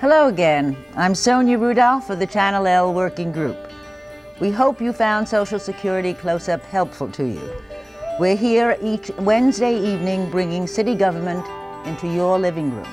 Hello again. I'm Sonia Rudolph of the Channel L Working Group. We hope you found Social Security Close Up helpful to you. We're here each Wednesday evening bringing city government into your living room.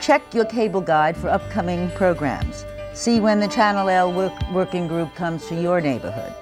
Check your cable guide for upcoming programs. See when the Channel L work Working Group comes to your neighborhood.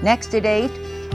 Next at 8,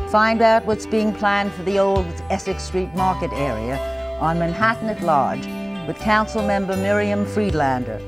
find out what's being planned for the old Essex Street Market area on Manhattan at Large with Council Member Miriam Friedlander.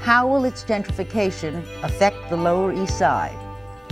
How will its gentrification affect the Lower East Side?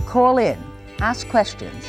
Call in, ask questions,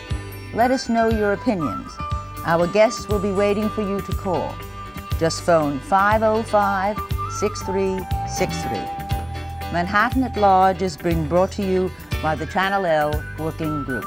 let us know your opinions. Our guests will be waiting for you to call. Just phone 505 6363. Manhattan at Large is being brought to you by the Channel L Working Group.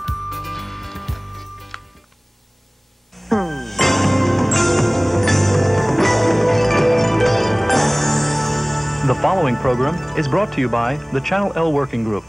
Following program is brought to you by the Channel L Working Group.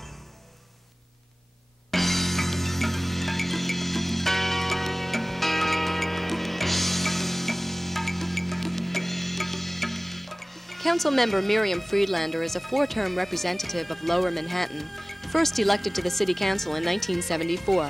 Councilmember Miriam Friedlander is a four-term representative of Lower Manhattan, first elected to the City Council in 1974.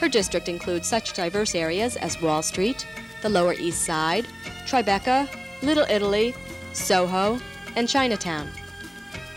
Her district includes such diverse areas as Wall Street, the Lower East Side, Tribeca, Little Italy, Soho, and Chinatown.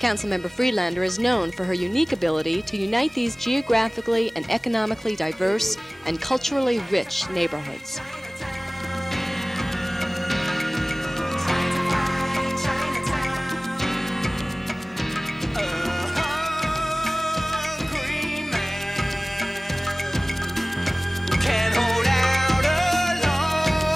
Councilmember Friedlander is known for her unique ability to unite these geographically and economically diverse and culturally rich neighborhoods.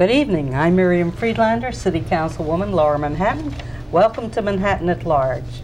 Good evening. I'm Miriam Friedlander, City Councilwoman, Lower Manhattan. Welcome to Manhattan at Large.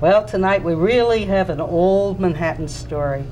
Well, tonight we really have an old Manhattan story.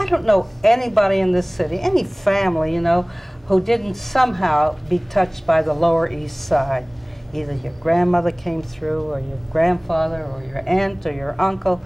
I don't know anybody in this city, any family, you know, who didn't somehow be touched by the Lower East Side. Either your grandmother came through, or your grandfather, or your aunt, or your uncle,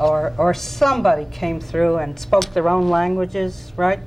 or, or somebody came through and spoke their own languages, right?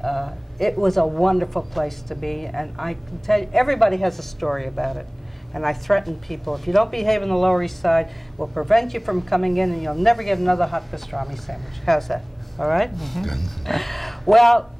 Uh, it was a wonderful place to be, and I can tell you, everybody has a story about it. And I threaten people, if you don't behave in the Lower East Side, we'll prevent you from coming in, and you'll never get another hot pastrami sandwich. How's that? All right? Mm-hmm. Well,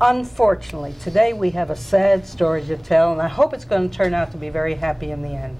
unfortunately, today we have a sad story to tell, and I hope it's going to turn out to be very happy in the end.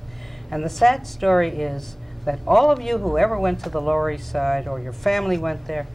And the sad story is that all of you who ever went to the Lower East Side or your family went there,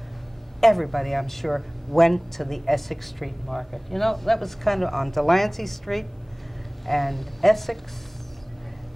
everybody, I'm sure, went to the Essex Street Market. You know, that was kind of on Delancey Street and Essex,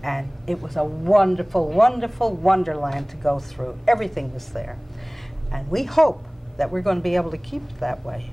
and it was a wonderful, wonderful wonderland to go through. Everything was there. And we hope that we're going to be able to keep it that way.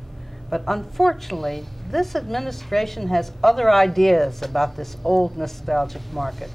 But unfortunately, this administration has other ideas about this old nostalgic market.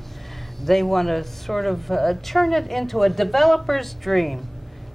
They want to sort of uh, turn it into a developer's dream.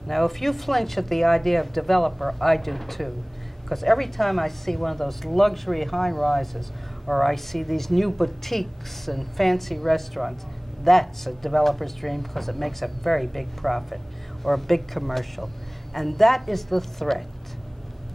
Now, if you flinch at the idea of developer, I do too. Because every time I see one of those luxury high rises, or I see these new boutiques and fancy restaurants, that's a developer's dream because it makes a very big profit or a big commercial. And that is the threat.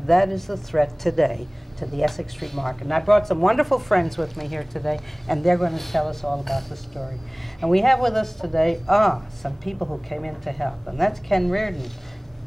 That is the threat today to the Essex Street Market. And I brought some wonderful friends with me here today, and they're going to tell us all about the story. And we have with us today, ah, some people who came in to help. And that's Ken Reardon,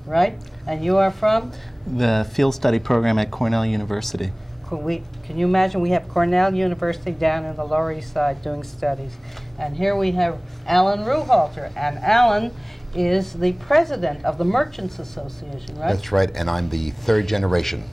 right? And you are from? the field study program at Cornell University. Can, we, can you imagine we have Cornell University down in the Lower East Side doing studies. And here we have Allen Ruhalter. And Allen is the president of the Merchants Association, right? That's right, and I'm the third generation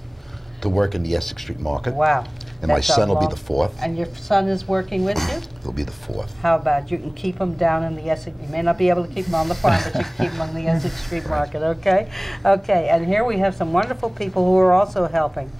to work in the Essex Street Market. Wow. And my That's a son will be the fourth. And your son is working with you? He'll be the fourth. How about you can keep him down in the Essex, you may not be able to keep him on the farm, but you can keep him on the Essex Street Market, okay? Okay, and here we have some wonderful people who are also helping.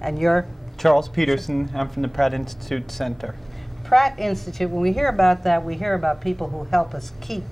And you're Charles Peterson. I'm from the Pratt Institute Center. Pratt Institute, when we hear about that, we hear about people who help us keep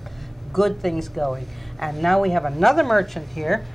good things going. And now we have another merchant here,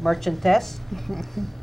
merchantess.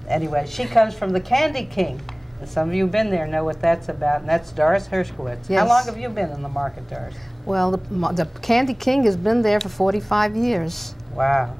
anyway, she comes from the Candy King. And Some of you been there know what that's about, and that's Doris Herschkowitz. How long have you been in the market, Doris? Well, the, the Candy King has been there for 45 years. Wow.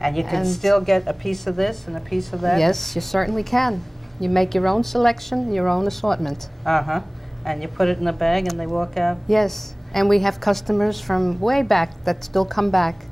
And you can And- still get a piece of this and a piece of that? Yes, you certainly can. You make your own selection, your own assortment. Uh-huh. And you put it in a bag and they walk out? Yes, and we have customers from way back that still come back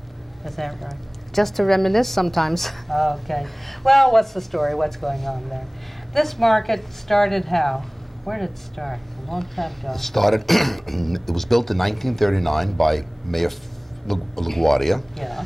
Is that right? Just to reminisce sometimes. Okay. Well, what's the story? What's going on there? This market started how? Where did it start? A long time ago. It started, it was built in 1939 by Mayor F- LaGuardia, Yeah.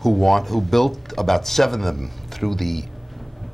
who want, who built about seven of them through the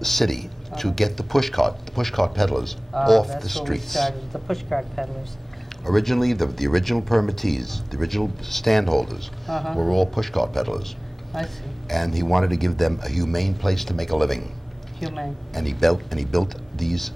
city to get the pushcart, the pushcart peddlers Uh, off that's the when we streets. started, the pushcart peddlers. Originally, the, the original permittees, the original standholders, Uh-huh. were all pushcart peddlers. I see. And he wanted to give them a humane place to make a living. Humane. and he built and he built these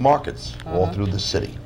markets all Uh-huh. through the city.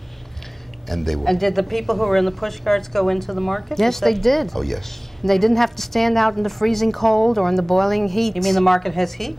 And they were And did the people who were in the pushcarts go into the market? yes, they did. oh yes, And they didn't have to stand out in the freezing cold or in the boiling heat. You mean the market has heat?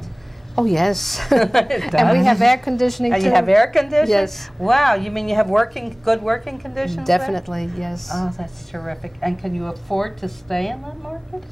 Oh, yes. It and we have air conditioning And too. you have air conditioning? Yes. Wow, you mean you have working, good working conditions there? Definitely, yes. Oh, that's terrific. And can you afford to stay in that market?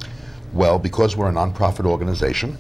Well because we're a nonprofit organization,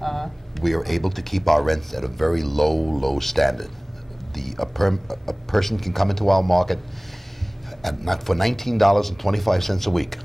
Uh, we are able to keep our rents at a very low low standard. The a, perm, a person can come into our market at not for nineteen dollars and twenty five cents a week.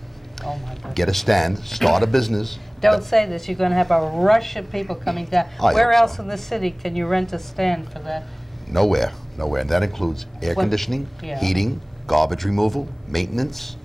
oh my. Get a stand, start a business. Don't say this. You're going to have a rush of people coming down. I Where else so. in the city can you rent a stand for that? Nowhere, nowhere, and that includes air conditioning, yeah. heating, garbage removal, maintenance,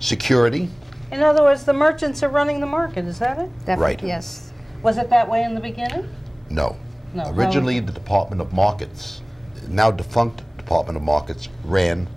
security. In other words, the merchants are running the market. Is that it? Defi- right. Yes. Was it that way in the beginning? No. No, Originally, the Department of Markets, now defunct Department of Markets, ran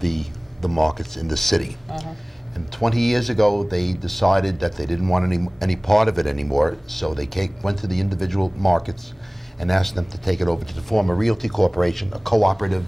the the markets in the city. Uh-huh. And 20 years ago, they decided that they didn't want any any part of it anymore, so they came, went to the individual markets and asked them to take it over to the form a realty corporation, a cooperative,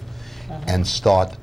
Uh-huh. and start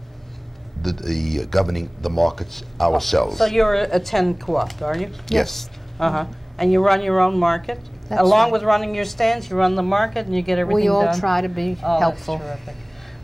the, the governing the markets ourselves. So you're a, a 10 co-op, are you? yes. Uh-huh. And you run your own market? That's Along right. with running your stands, you run the market and you get everything We all done? try to be Oh, helpful. That's terrific.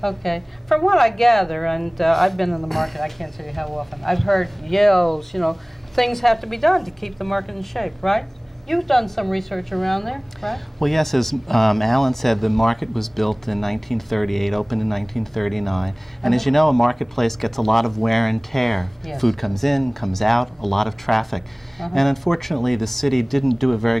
Okay. From what I gather, and uh, I've been in the market, I can't tell you how often, I've heard yells, you know, things have to be done to keep the market in shape, right? You've done some research around there, right? Well, yes, as um, Allen said, the market was built in 1938, opened in 1939. And as you know, a marketplace gets a lot of wear and tear. Yes. Food comes in, comes out, a lot of traffic. And unfortunately, the city didn't do a very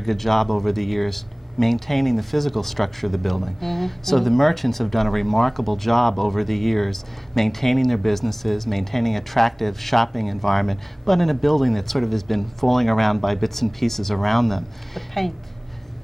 good job over the years maintaining the physical structure of the building. So the merchants have done a remarkable job over the years maintaining their businesses, maintaining attractive shopping environment, but in a building that sort of has been falling around by bits and pieces around them. The paint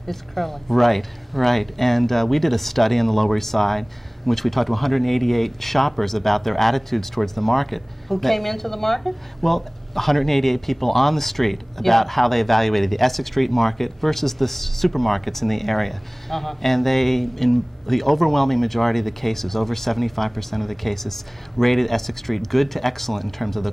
is curling. Right, right. And uh, we did a study on the Lower East Side in which we talked to 188 shoppers about their attitudes towards the market. Who That- came into the market? Well, 188 people on the street about Yeah. how they evaluated the Essex Street market versus the supermarkets in the area. Uh-huh. And they, in the overwhelming majority of the cases, over 75% of the cases, rated Essex Street good to excellent in terms of the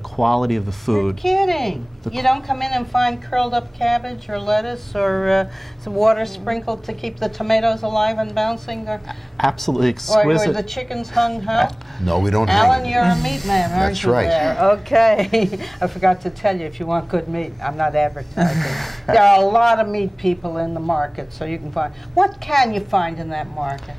quality of the food. Kidding. The You don't come in and find curled up cabbage or lettuce or uh, some water sprinkled to keep the tomatoes alive and bouncing or, Absolutely or, exquisite. or the chickens hung high? No, we don't Allen, hang. you're a meat man, aren't That's you? right. There? Okay. I forgot to tell you if you want good meat, I'm not advertising. there are a lot of meat people in the market, so you can find. What can you find in that market?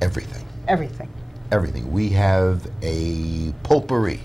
Everything. Everything. Everything. We have a potpourri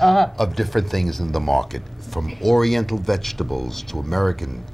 Uh-huh. of different things in the market, from oriental vegetables to American,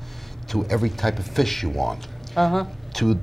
to every type of fish you want, Uh-huh. to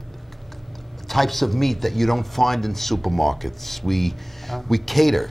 types of meat that you don't find in supermarkets. We Uh-huh. we cater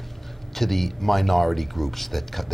to the minority groups that co-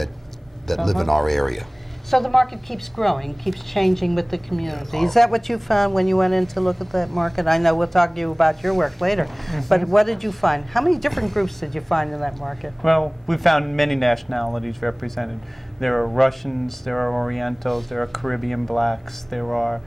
that that live Uh-huh. in our area. So the market keeps growing, keeps changing with the community. Is that what you found when you went in to look at that market? I know we'll talk to you about your work later, but what did you find? How many different groups did you find in that market? Well, we found many nationalities represented. There are Russians, there are Orientals, there are Caribbean blacks, there are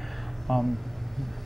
um,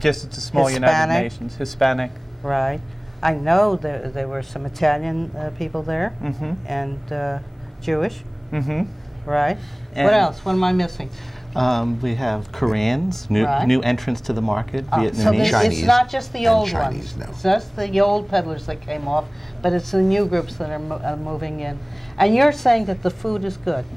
just it's a small United Nations, Hispanic. Right. I know there, there were some Italian uh, people there Mm-hmm. and uh, Jewish. Mm-hmm. Right. And- what else? What am I missing? Um, we have Koreans, new, Right. new entrants to the market, Oh, so Vietnamese. this- it's not just the and old Chinese ones. now. It's just the old peddlers that came off, but it's the new groups that are, mo- are moving in. And you're saying that the food is good.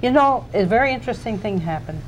You know, a very interesting thing happened.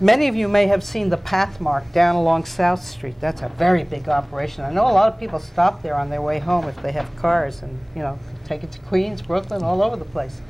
Many of you may have seen the Pathmark down along South Street. That's a very big operation. I know a lot of people stop there on their way home if they have cars and, you know, take it to Queens, Brooklyn, all over the place.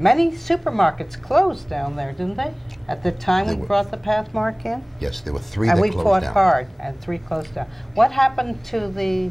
Many supermarkets closed down there, didn't they? At the time They we were. brought the Pathmark in? Yes, there were three and we fought down. hard, and three closed down. What happened to the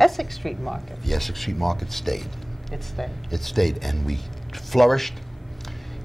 Essex Street Market? The Essex Street Market stayed. It stayed. It stayed, and we flourished.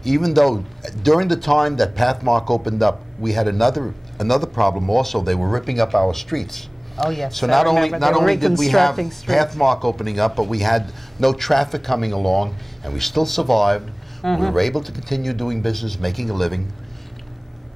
Even though during the time that Pathmark opened up, we had another another problem. Also, they were ripping up our streets. Oh yes. So I not only not only did we have reconstructing streets. Pathmark opening up, but we had no traffic coming along, and we still survived. We Uh-huh. were able to continue doing business, making a living,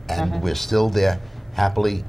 and Uh-huh. we're still there happily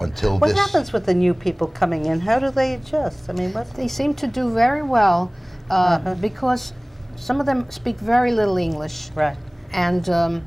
until What this. happens with the new people coming in? How do they adjust? I mean, what? They seem to do very well uh, Uh-huh. because some of them speak very little English, Right. and um,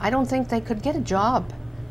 I don't think they could get a job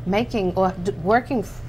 making or d- working f-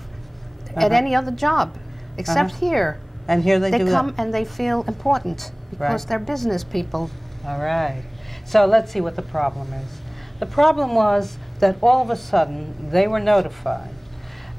at Uh-huh. any other job except Uh-huh. here. And here they, They come and they feel important because Right. they're business people. All right. So let's see what the problem is. The problem was that all of a sudden they were notified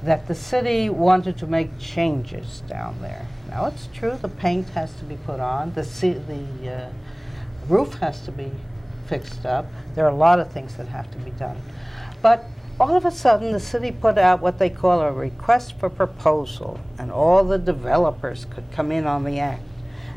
that the city wanted to make changes down there. Now it's true the paint has to be put on, the the uh, roof has to be fixed up. There are a lot of things that have to be done. But all of a sudden the city put out what they call a request for proposal and all the developers could come in on the act.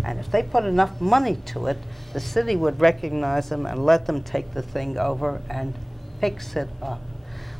And if they put enough money to it, the city would recognize them and let them take the thing over and fix it up.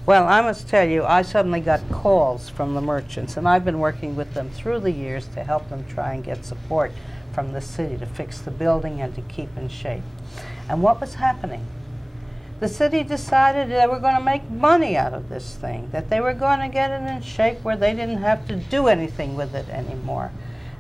Well, I must tell you, I suddenly got calls from the merchants, and I've been working with them through the years to help them try and get support from the city to fix the building and to keep in shape. And what was happening? The city decided they were going to make money out of this thing, that they were going to get it in shape where they didn't have to do anything with it anymore.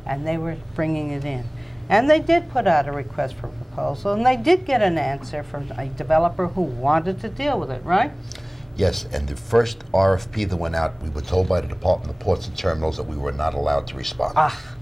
And they were bringing it in. And they did put out a request for proposal, and they did get an answer from a developer who wanted to deal with it, right? Yes, and the first RFP that went out, we were told by the Department of Ports and Terminals that we were not allowed to respond. Ah,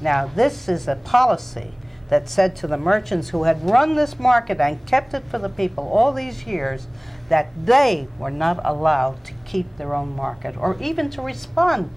now this is a policy that said to the merchants who had run this market and kept it for the people all these years that they were not allowed to keep their own market or even to respond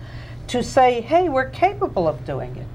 to say, hey, we're capable of doing it.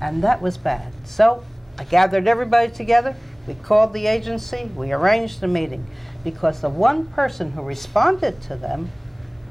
And that was bad. So I gathered everybody together. We called the agency. We arranged a meeting because the one person who responded to them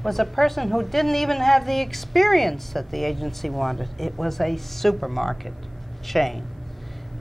was a person who didn't even have the experience that the agency wanted. It was a supermarket chain.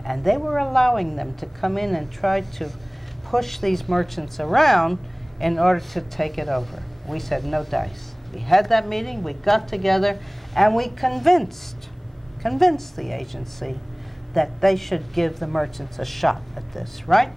And they were allowing them to come in and try to push these merchants around in order to take it over. We said no dice. We had that meeting, we got together, and we convinced, convinced the agency that they should give the merchants a shot at this, right?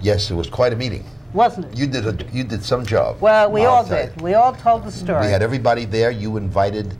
Yes, it was quite a meeting. Wasn't it? You did a, you did some job. well, we all did. We all told the story. We had everybody there. You invited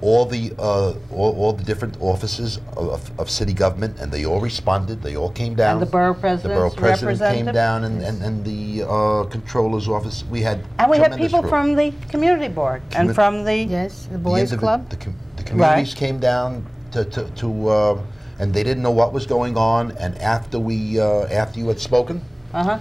all the uh, all, all the different offices of, of, of city government, and they all responded. They all came down. And the borough president, The borough president came down, and, and, and the uh, controller's office. We had And we had people group. from the community board and from the Yes, the The boys individ- club. The, com- the communities came down to, to, to uh, and they didn't know what was going on. And after we uh, after you had spoken, uh-huh,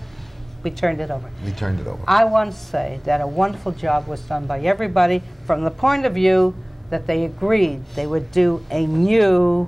we turned it over. we turned it over. I want to say that a wonderful job was done by everybody from the point of view that they agreed they would do a new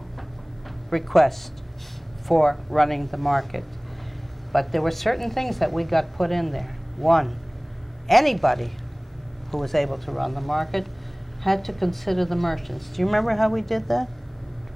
request for running the market. But there were certain things that we got put in there. One, anybody who was able to run the market had to consider the merchants. Do you remember how we did that?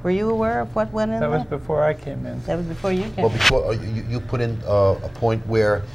Were you aware of what went in That there? was before I came in. that was before you came. Well, before uh, you, you put in uh, a point where the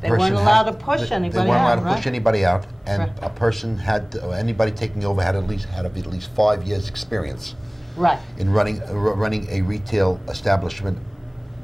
They weren't allowed had- to push anybody They weren't allowed out, to push right? anybody out, and Right. a person had to, anybody taking over had at least had at least five years' experience right. in running uh, running a retail establishment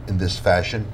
in this fashion,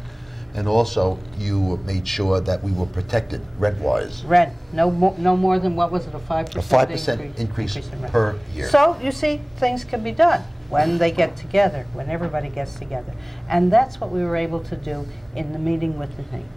and also you made sure that we were protected rent-wise. Rent, no more, no more than, what was it, a 5% A five percent increase? increase in rent. per year. So, you see, things can be done. when they get together, when everybody gets together. And that's what we were able to do in the meeting with the thing.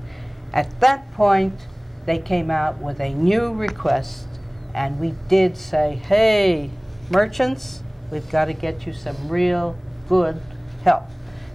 At that point, they came out with a new request, and we did say, hey, merchants, we've got to get you some real good help.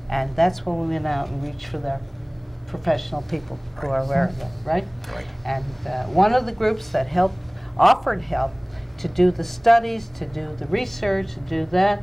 And that's when we went out and reached for their professional people who are aware of it, right? Right. And uh, one of the groups that helped, offered help to do the studies, to do the research, to do that,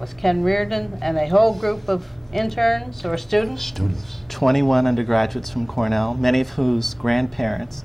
was Ken Reardon and a whole group of interns or students. Students. 21 undergraduates from Cornell, many of whose grandparents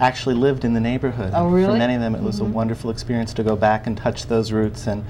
actually lived in the neighborhood. Oh, And For? Mm-hmm. many of them, it was a wonderful experience to go back and touch those roots and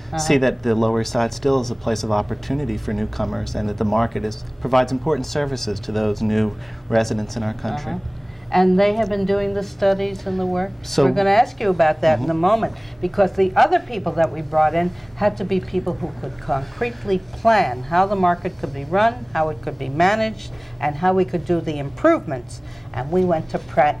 see that the Lower East Side still is a place of opportunity for newcomers and that the market is, provides important services to those new residents in our country. Uh-huh. And they have been doing the studies and the work. So- We're going to ask you about that in a moment because the other people that we brought in had to be people who could concretely plan how the market could be run, how it could be managed, and how we could do the improvements. And we went to Pratt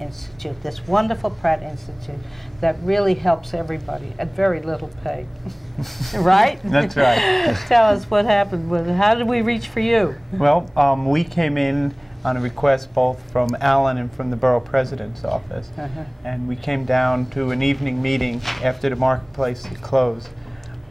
Institute, this wonderful Pratt Institute that really helps everybody at very little pay. right? That's right. Tell us what happened. with- How did we reach for you? Well, um, we came in on a request both from Allen and from the borough president's office. Uh-huh. And we came down to an evening meeting after the marketplace had closed,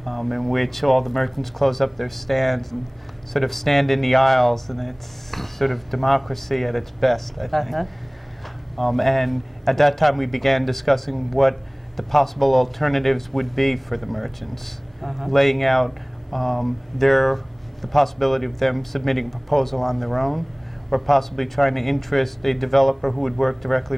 um, in which all the merchants close up their stands and sort of stand in the aisles, and it's sort of democracy at its best, I think. Uh-huh. Um, and at that time, we began discussing what the possible alternatives would be for the merchants, Uh-huh. laying out um, their the possibility of them submitting a proposal on their own, or possibly trying to interest a developer who would work directly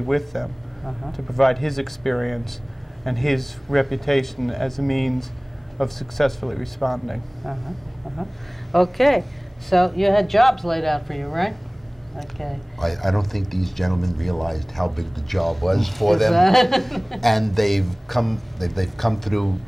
with them Uh-huh. to provide his experience and his reputation as a means of successfully responding. Uh-huh, uh-huh. Okay, so you had jobs laid out for you, right? Okay. I, I don't think these gentlemen realized how big the job was for them. and they've come they've, they've come through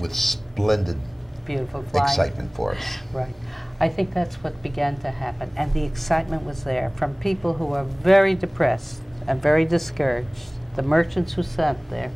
with splendid Beautiful flying. excitement for us. Right. I think that's what began to happen, and the excitement was there from people who were very depressed and very discouraged, the merchants who sat there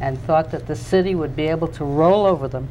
and thought that the city would be able to roll over them.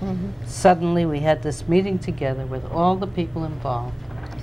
Mm-hmm. Suddenly, we had this meeting together with all the people involved,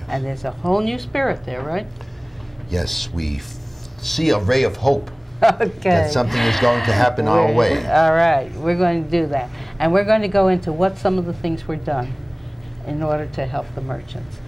and there's a whole new spirit there, right? Yes, we f- see a ray of hope Okay. that something is going to happen our We're- way. All right, we're going to do that. And we're going to go into what some of the things were done in order to help the merchants.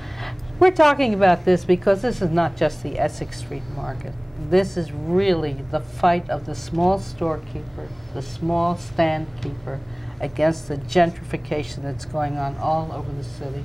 We're talking about this because this is not just the Essex Street Market. This is really the fight of the small storekeeper, the small stand keeper against the gentrification that's going on all over the city.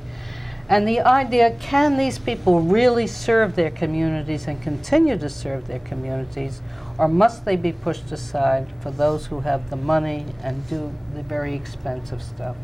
And the idea, can these people really serve their communities and continue to serve their communities, or must they be pushed aside for those who have the money and do the very expensive stuff?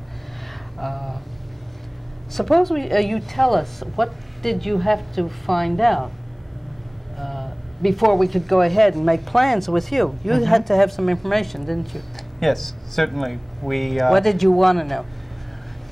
Uh, suppose we, uh, you tell us, what did you have to find out uh, before we could go ahead and make plans with you? You had to have some information, didn't you? Yes, certainly. We uh, what did you want to know?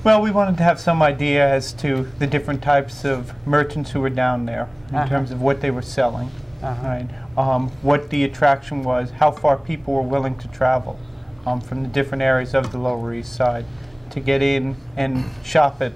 Well, we wanted to have some idea as to the different types of merchants who were down there in Uh-huh. terms of what they were selling, Uh-huh. right? Um, what the attraction was, how far people were willing to travel um, from the different areas of the Lower East Side to get in and shop at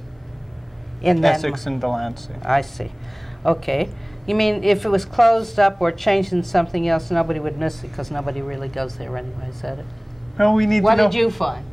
In that Essex and Delancey. I see. Okay. You mean if it was closed up or changed in something else, nobody would miss it because nobody really goes there anyway, is that it? Well, we need What to know. did you find?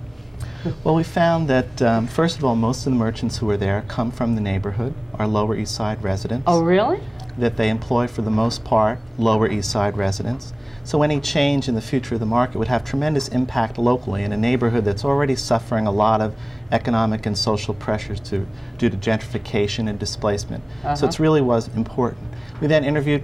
Well, we found that, um, first of all, most of the merchants who were there come from the neighborhood, are Lower East Side residents. Oh, really? That they employ for the most part Lower East Side residents. So any change in the future of the market would have tremendous impact locally in a neighborhood that's already suffering a lot of economic and social pressures to, due to gentrification and displacement. So Uh-huh. it really was important. We then interviewed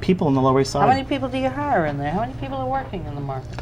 people in the Lower East Side. How many people do you hire in there? How many people are working in the market?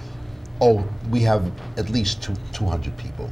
Oh, we have at least two, 200 people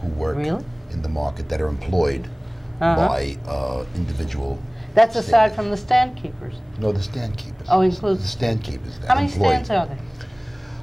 who work Really? in the market that are employed Uh-huh. by uh, individual. That's aside from the stand keepers. No, the stand keepers. Oh, includes- The stand keepers. How many employed. stands are there?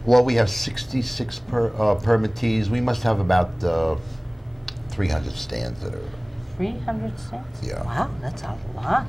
Well, we have 66 per, uh, permittees. We must have about uh, 300 stands that are. 300 stands? Yeah. Wow, that's a lot.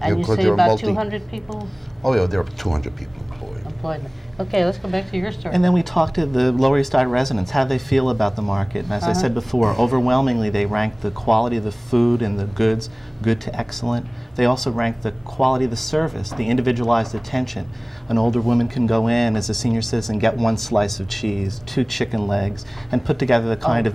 And you because say about multi- 200 people Oh, yeah, there are 200 people employed. employed. Okay, let's go back to your story. And then we talked to the Lower East Side residents, how they feel about the market. And as I said before, overwhelmingly they rank the quality of the food and the goods good to excellent. They also rank the quality of the service, the individualized attention. An older woman can go in as a senior citizen, get one slice of cheese, two chicken legs, and put together the kind of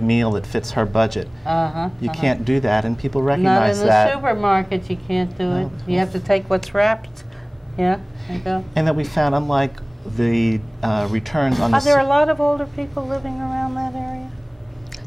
meal that fits her budget. Uh-huh. You can't do that, and people Not in recognize the that. supermarket, you can't do it. You have to take what's wrapped. Yeah, there you go. And that we found, unlike the uh, returns on the Are there a s- lot of older people living around that area?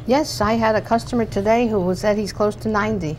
Yes, I had a customer today who said he's close to 90,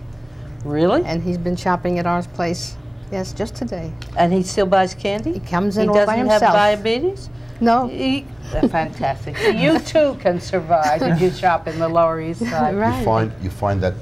Really? and he's been shopping at our place. Yes, just today. And he still buys candy? He comes He in all doesn't by have diabetes? No, He, uh, fantastic. you too can survive if you shop in the Lower East Side. right. You find you find that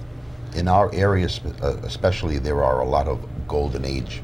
in our area, spe- uh, especially, there are a lot of golden age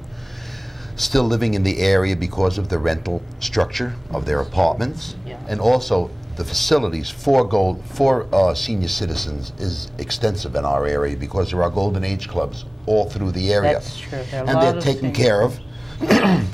still living in the area because of the rental structure of their apartments, Yeah. and also the facilities for gold for uh, senior citizens is extensive in our area because there are golden age clubs all through the area, That's true. And they're taken care of.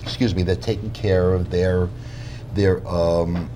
excuse me, they're taken care of. Their their um,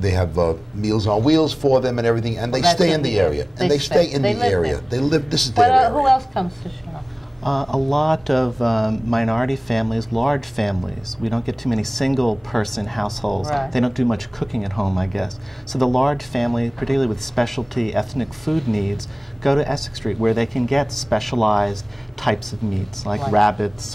they have uh, meals on wheels for them and everything, and they Uh-huh. stay in the area, they and they stay- stay in they the area. there. They live. This is But their uh, area. who else comes to shop? Uh, a lot of um, minority families, large families. We don't get too many single person households. Right. They don't do much cooking at home, I guess. So the large family, particularly with specialty ethnic food needs, go to Essex Street where they can get specialized types of meats like Like- rabbits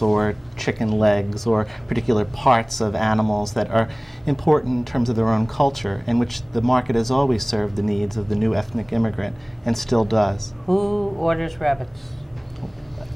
or chicken legs or particular parts of animals that are important in terms of their own culture, in which the market has always served the needs of the new ethnic immigrant and still does. Who orders rabbits?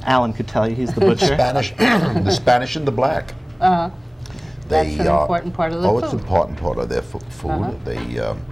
Allen could tell you, he's the butcher. Spanish, the Spanish and the black. Uh-huh. That's an uh, important part of the oh, it's food. an important part of their fo- food. Uh-huh. They, um,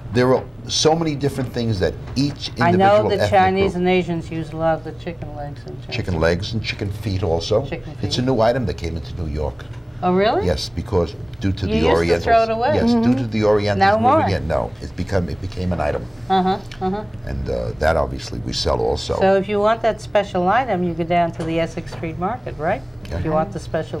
there are so many different things that each individual I know the Chinese group- and Asians use a lot of the chicken legs and chicken. chicken legs and chicken feet also. Chicken feet. It's a new item that came into New York. Oh, really? Yes, because due to You the used to throw it away. Yes, due to the Orientals No more. in. No, it become it became an item, Uh-huh, uh-huh. and uh, that obviously we sell also. So if you want that special item, you go down to the Essex Street Market, right? If you want the special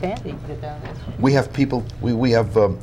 candy, you go down there. We have people. We, we have um,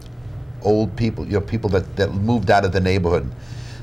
old people. You know, people that, that moved out of the neighborhood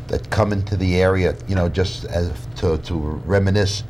that come into the area. You know, just as to, to reminisce,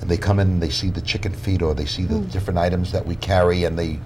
and they come in and they see the chicken feet or they see the different items that we carry, and they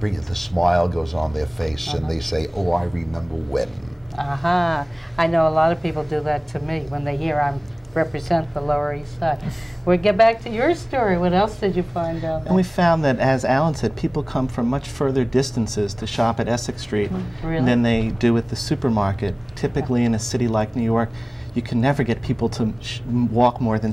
bring it. The smile goes on their face, and they uh-huh. say, "Oh, I remember when." Aha. I know a lot of people do that to me when they hear I'm represent the Lower East Side. We get back to your story. What else did you find out? And we found that, as Allen said, people come from much further distances to shop at Essex Street mm, Really? than they do at the supermarket. Typically, in a city like New York, you can never get people to sh- walk more than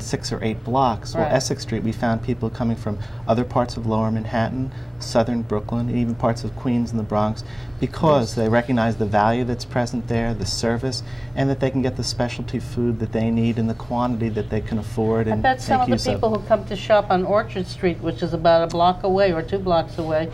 six or eight blocks. Well, Essex Street, we found people coming from other parts of Lower Manhattan, southern Brooklyn, and even parts of Queens and the Bronx, because they recognize the value that's present there, the service, and that they can get the specialty food that they need in the quantity that they can afford I and bet some of the use of. people who come to shop on Orchard Street, which is about a block away or two blocks away,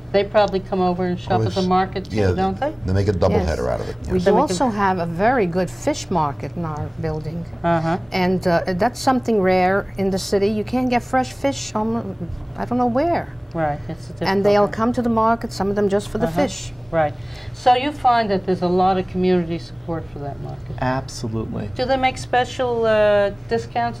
they probably come over and shop at the market too, yeah, don't they? They make a double Yes. header out of it. We yes. So we also have a very good fish market in our building. Uh-huh. And uh, that's something rare in the city. You can't get fresh fish on, I don't know where. Right. It's a And they'll come to the market, some of them just for the Uh-huh. fish. Right. So you find that there's a lot of community support for that market. Absolutely. Do they make special uh, discounts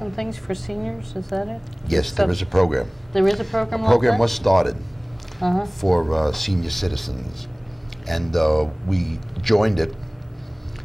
and things for seniors? Is that it? Yes, there So- is a program. There is a program like program that? was started Uh-huh. for uh, senior citizens, and uh, we joined it.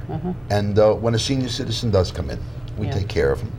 Uh-huh. And uh, when a senior citizen does come in, we Yeah. take care of him.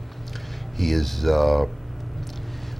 He is.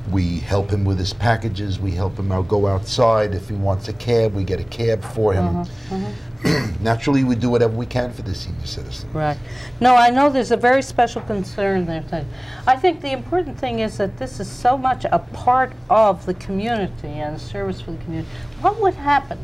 We help him with his packages. We help him out go outside. If he wants a cab, we get a cab for him. Uh-huh, Naturally, we do whatever we can for the senior citizen. Right. No, I know there's a very special concern there. too. I think the important thing is that this is so much a part of the community and service for the community. What would happen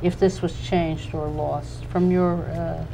if this was changed or lost from your? Uh,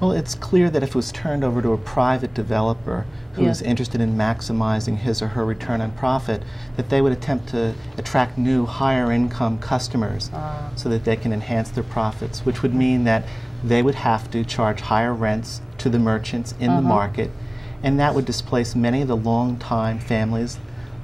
Well, it's clear that if it was turned over to a private developer who Yeah. is interested in maximizing his or her return on profit, that they would attempt to attract new, higher income customers Ah. so that they can enhance their profits, which would mean that they would have to charge higher rents to the merchants in the Uh-huh. market, and that would displace many of the long-time families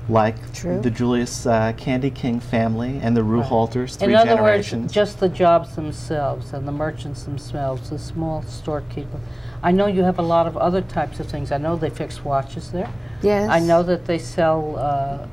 like True. the Julius uh, Candy King family and the Ruhalters, three In other generations. words, just the jobs themselves and the merchants themselves, the small storekeeper. I know you have a lot of other types of things. I know they fix watches there. Yes. I know that they sell uh,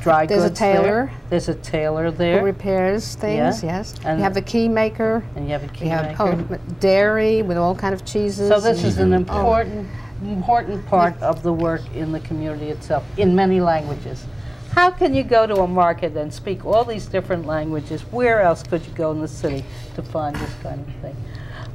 dry goods. There's a goods there. tailor. There's a tailor Who there. repairs things, Yeah. yes. And- you have the key maker. and you have a key You have maker. oh, dairy with all kind of cheeses. So this and- is an Oh. Important, part of the work in the community itself, in many languages. How can you go to a market and speak all these different languages? Where else could you go in the city to find this kind of thing?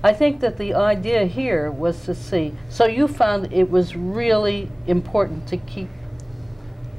I think that the idea here was to see, so you found it was really important to keep,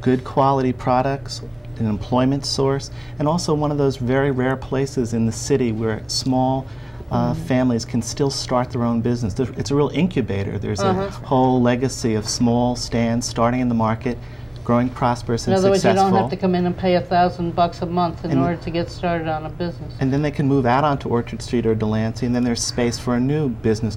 good quality products, an employment source, and also one of those very rare places in the city where small uh, families can still start their own business. There- It's a real incubator. There's a whole legacy of small stands starting in the market, growing prosperous and successful. in and other words, you don't have to come in and pay a thousand bucks a month in And- order to get started on a business. and then they can move out onto Orchard Street or Delancey, and then there's space for a new business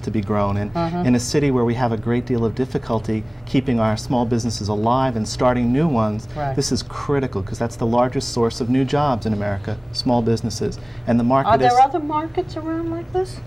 to be grown. And Uh-huh. in a city where we have a great deal of difficulty keeping our small businesses alive and starting new ones, Right. this is critical because that's the largest source of new jobs in America, small businesses. And the market Are there is other markets around like this?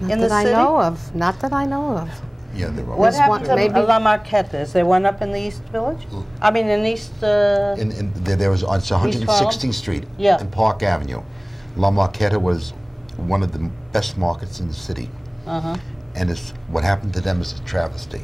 Not in the that I know of. Not that I know of. Yeah. What happened to maybe- La Marqueta? Is there one up in the East Village? I mean, in East, uh, In, in, there, there was on it's 116th Street Yeah. and Park Avenue. La Marqueta was one of the best markets in the city. uh-huh. And it's, what happened to them is a travesty.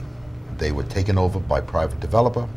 They were taken over by private developer.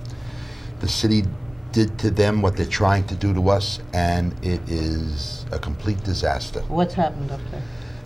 The city did to them what they're trying to do to us, and it is a complete disaster. What's happened up there?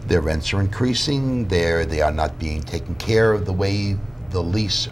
Their rents are increasing. They're, they are not being taken care of the way the lease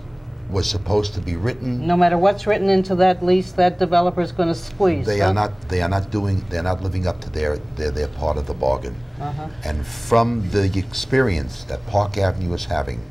was supposed to be written. No matter what's written into that lease, that developer is going to squeeze. They huh? are not. They are not doing. They're not living up to their their, their part of the bargain. Uh-huh. And from the experience that Park Avenue is having,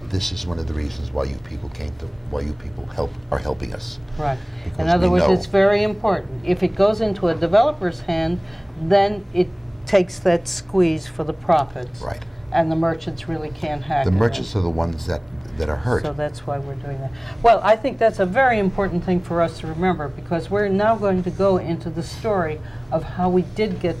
this is one of the reasons why you people came to. Why you people help are helping us. Right. Because In other words, know- it's very important. If it goes into a developer's hand, then it takes that squeeze for the profits. Right. And the merchants really can't hack The it in. merchants are the ones that that are hurt. So that's why we're doing that. Well, I think that's a very important thing for us to remember because we're now going to go into the story of how we did get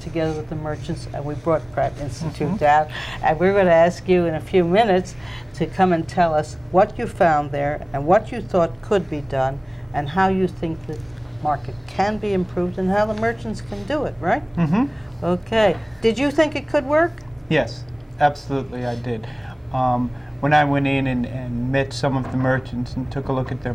together with the merchants and we brought Pratt Institute mm-hmm. down. And we're going to ask you in a few minutes to come and tell us what you found there and what you thought could be done and how you think the market can be improved and how the merchants can do it, right? Mm-hmm. Okay. Did you think it could work? Yes, absolutely, I did. Um, when I went in and, and met some of the merchants and took a look at their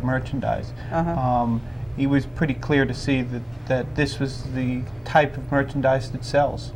merchandise, Uh-huh. um, it was pretty clear to see that, that this was the type of merchandise that sells.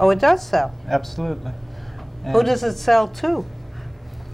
Oh, it does sell. Absolutely. Who does it sell to?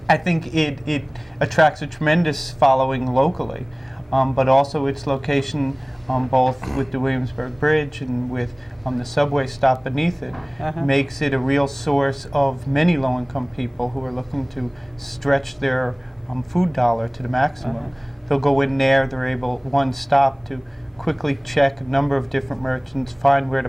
I think it, it attracts a tremendous following locally, um, but also its location um, both with the Williamsburg Bridge and with um, the subway stop beneath it Uh-huh. makes it a real source of many low-income people who are looking to stretch their um, food dollar to the maximum. Uh-huh. They'll go in there, they're able, one stop, to quickly check a number of different merchants, find where the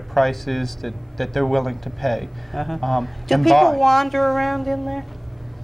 price is that, that they're willing to pay. Uh-huh. Um, Do and people buy. wander around in there?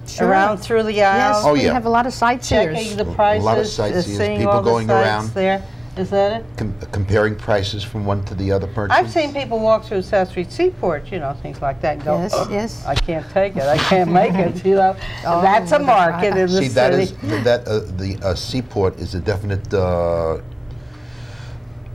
Sure. Around through the Yes, aisles? Oh, we yeah. have a lot of sightseers. Checking the prices, A lot of uh, sightseers, seeing people all the going sights around. there? Is that it? Com- comparing prices from one to the other merchants. I've seen people walk through South Street Seaport, you know, things like that, and go, Yes, "Ugh, yes. I can't take it, I can't make it, you know. Oh, That's a market in the See, that is that uh, the uh, seaport is a definite uh,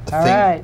thing. right.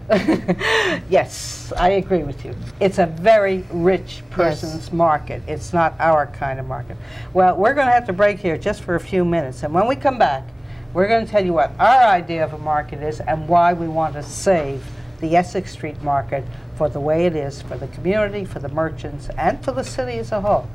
yes, I agree with you. It's a very rich person's market. It's not our kind of market. Well, we're going to have to break here just for a few minutes. And when we come back, we're going to tell you what our idea of a market is and why we want to save the Essex Street market for the way it is for the community, for the merchants, and for the city as a whole.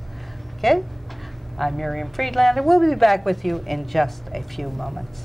Okay? I'm Miriam Friedlander. We'll be back with you in just a few moments.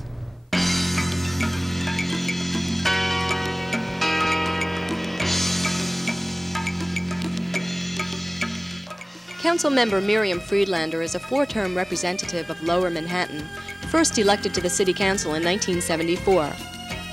Councilmember Miriam Friedlander is a four-term representative of Lower Manhattan, first elected to the City Council in 1974.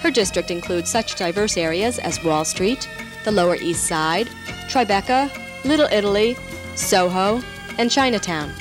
Her district includes such diverse areas as Wall Street, the Lower East Side, Tribeca, Little Italy, Soho, and Chinatown.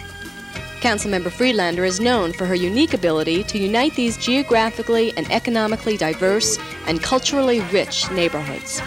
Councilmember Friedlander is known for her unique ability to unite these geographically and economically diverse and culturally rich neighborhoods.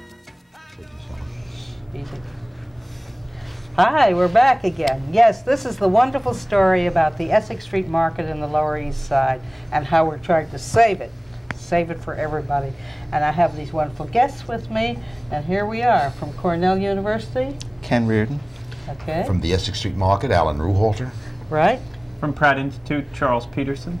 Hi, we're back again. Yes, this is the wonderful story about the Essex Street Market in the Lower East Side and how we're trying to save it, save it for everybody. And I have these wonderful guests with me, and here we are from Cornell University. Ken Reardon. Okay, From the Essex Street Market, Allen Ruhalter. right? From Pratt Institute, Charles Peterson.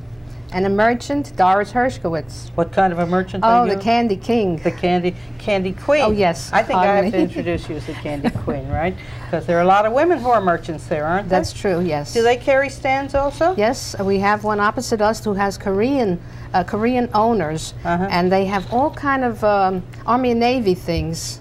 And a merchant, Doris Herschkowitz. What kind of a merchant Oh, are you? the Candy King. The candy, candy queen. Oh, yes, I think I have to introduce you as the candy queen, right? Because there are a lot of women who are merchants there, aren't That's there? true, yes. Do they carry stands also? Yes, we have one opposite us who has Korean uh, Korean owners, Uh-huh. and they have all kind of um, Army and Navy things,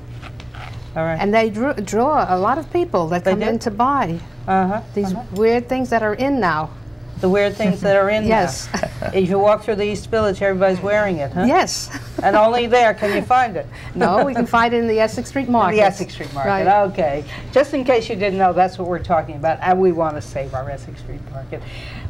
All right. and they drew, draw a lot of people that They come do? in to buy uh-huh. these weird things that are in now. The weird things that are in there. Yes. if you walk through the East Village, everybody's wearing it, huh? Yes. And only there can you find it. no, we can find it in the Essex Street Market. The Essex Street Market. Right. Okay. Just in case you didn't know, that's what we're talking about, and we want to save our Essex Street Market.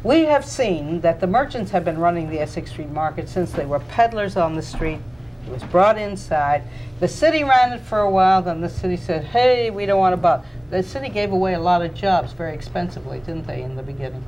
We have seen that the merchants have been running the Essex Street Market since they were peddlers on the street. It was brought inside. The city ran it for a while, then the city said, hey, we don't want to buy. The city gave away a lot of jobs very expensively, didn't they, in the beginning?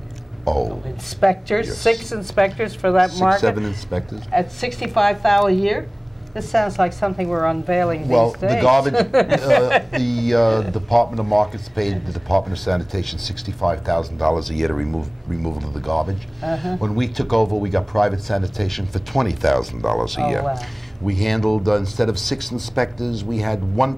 Oh, Inspectors, Yes. six inspectors for that six, market. seven inspectors. At sixty-five thousand a year? This sounds like something we're unveiling Well, these the garbage, uh, the uh, Department of Markets paid the Department of Sanitation sixty-five thousand dollars a year to remove removal of the garbage. Uh-huh. When we took over, we got private sanitation for twenty thousand dollars a Oh, year. wow. We handled uh, instead of six inspectors, we had one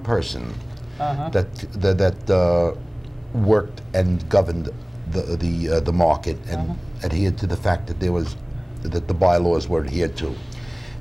person Uh-huh. that that, that uh, worked and governed the the uh, the market and Uh-huh. adhered to the fact that there was that the bylaws were adhered to.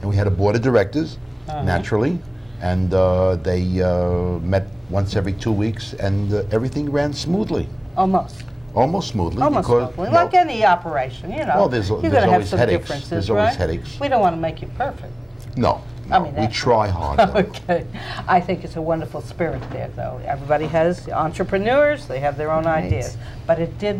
And we had a board of directors, Uh-huh. naturally, and uh, they uh, met once every two weeks, and uh, everything ran smoothly, Almost, almost smoothly. almost because, smoothly, well, like any operation, you know. Well, there's- You're there's gonna have always some headaches. differences, There's always right? headaches. We don't want to make you perfect. no, I mean, we try hard. Okay, I think it's a wonderful spirit there, though. Everybody has entrepreneurs, they have their own Right. ideas. But it did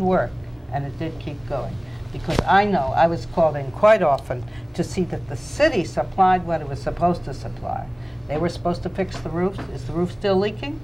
work, and it did keep going. Because I know I was called in quite often to see that the city supplied what it was supposed to supply. They were supposed to fix the roofs. Is the roof still leaking?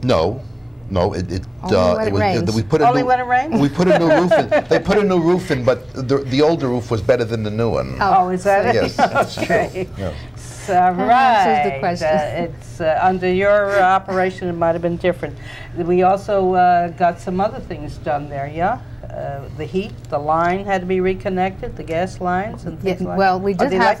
No, no, it, it, Only uh, when it was, rains. we put a Only new, when it rains? We put a new roof in. They put a new roof in, but the, the older roof was better than the new one. Oh, is that it? Yes, that's true. okay. Yeah. So, answers the right. question. Uh, it's uh, under your uh, operation. It might have been different. We also uh, got some other things done there. Yeah, uh, the heat, the line had to be reconnected, the gas lines and Yeah, things like. well, we did have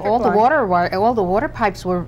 electric all the water all the water pipes were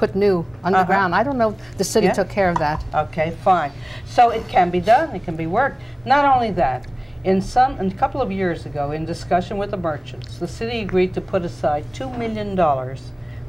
put new underground. Uh-huh. I don't know if the city Yeah? took care of that. Okay, fine. So it can be done, it can be worked. Not only that, in some, a couple of years ago, in discussion with the merchants, the city agreed to put aside $2 million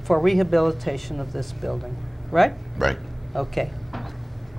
for rehabilitation of this building, right? Right. Okay.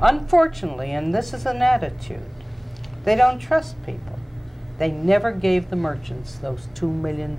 Unfortunately, and this is an attitude, they don't trust people. They never gave the merchants those $2 million.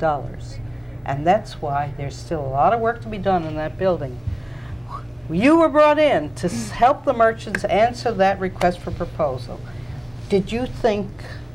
And that's why there's still a lot of work to be done in that building. You were brought in to help the merchants answer that request for proposal. Did you think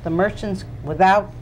the merchants, without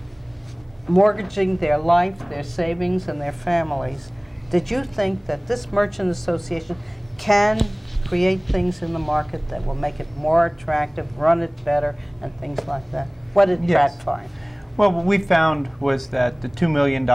mortgaging their life, their savings, and their families, did you think that this merchant association can create things in the market that will make it more attractive, run it better, and things like that? What did Yes. Pratt find? Well, what we found was that the $2 million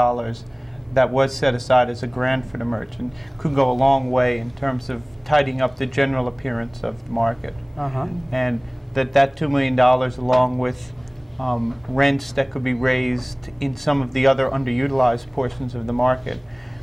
that was set aside as a grant for the merchant could go a long way in terms of tidying up the general appearance of the market. Uh-huh. And that that $2 million, along with um, rents that could be raised in some of the other underutilized portions of the market,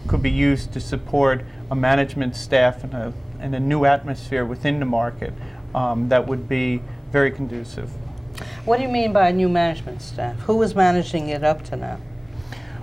could be used to support a management staff and a, and a new atmosphere within the market um, that would be very conducive. What do you mean by a new management staff? Who was managing it up to now?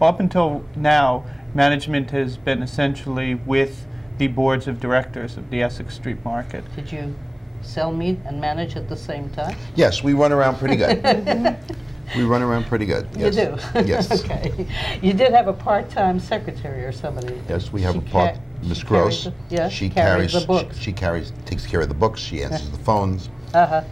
Up until now, management has been essentially with the boards of directors of the Essex Street Market. Did you sell meat and manage at the same time? Yes, we run around pretty good. we run around pretty good. You do? Yes. Okay. You did have a part-time secretary or somebody? Yes, we have She a part, ca- Miss carries Gross. the- Yes, She carries carries, the books. she- she carries, takes care of the books, she answers the phones. Uh-huh,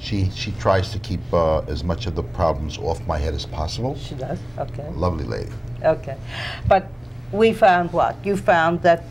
She, she tries to keep uh, as much of the problems off my head as possible. she does, okay. Lovely lady. Okay. But we found what? You found that,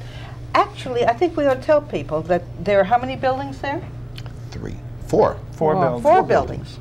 actually, I think we ought to tell people that there are how many buildings there? Three, four. Four Four- buildings. Four buildings.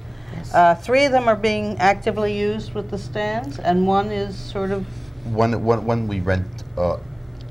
Uh, Three of them are being actively used with the stands, and one is sort of, One, one, one we rent uh,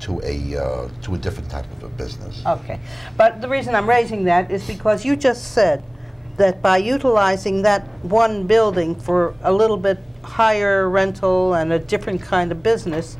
to a, uh, to a different type of a business. okay. But the reason I'm raising that is because you just said that by utilizing that one building for a little bit higher rental and a different kind of business,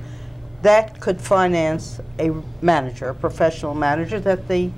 that could finance a manager, a professional manager that the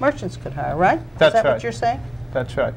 merchants could hire, right? That's Is that what you're saying? That's right.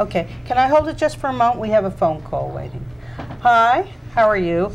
Okay, can I hold it just for a moment? We have a phone call waiting. Hi, how are you?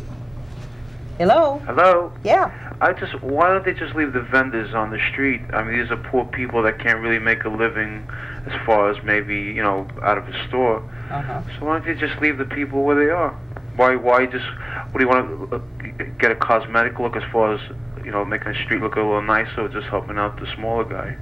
Hello? Hello. Yeah. I just why don't they just leave the vendors on the street? I mean, these are poor people that can't really make a living, as far as maybe you know out of a store. Uh-huh. So why don't they just leave the people where they are? Why why just what do you want to uh, get a cosmetic look as far as you know making the street look a little nicer, or just helping out the smaller guy?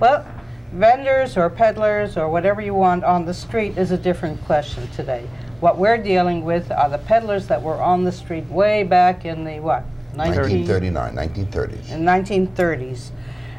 Well, vendors or peddlers or whatever you want on the street is a different question today. What we're dealing with are the peddlers that were on the street way back in the what? 19 1939, 1930s. in 1930s.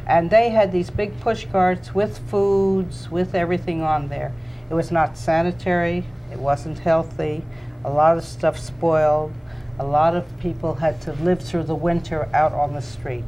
And they had these big push carts with foods, with everything on there. It was not sanitary, it wasn't healthy, a lot of stuff spoiled, a lot of people had to live through the winter out on the street.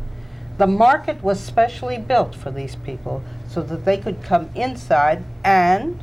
The market was specially built for these people so that they could come inside and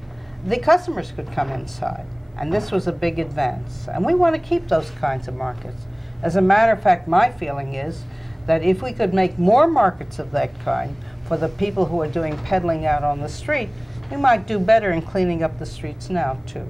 the customers could come inside. And this was a big advance. And we want to keep those kinds of markets. As a matter of fact, my feeling is that if we could make more markets of that kind for the people who are doing peddling out on the street, we might do better in cleaning up the streets now, too.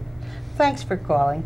Thanks for calling.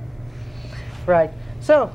Right. So,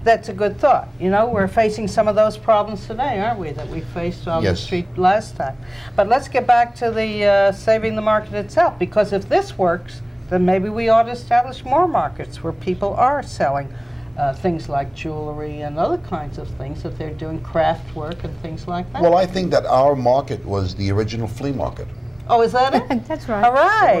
that's a good thought. You know, we're facing some of those problems today, aren't we, that we faced on the street last time. But let's get back to the uh, saving the market itself, because if this works, then maybe we ought to establish more markets where people are selling uh, things like jewelry and other kinds of things that they're doing craft work and things like that. Well, I think that our market was the original flea market. Oh, is that it? That's right. All right.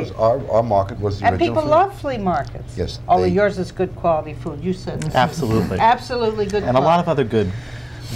Was Our, our market was the And original people flea love flea markets. Yes, Although they- yours is good quality food. You said that. Absolutely. Absolutely good And a lot of other good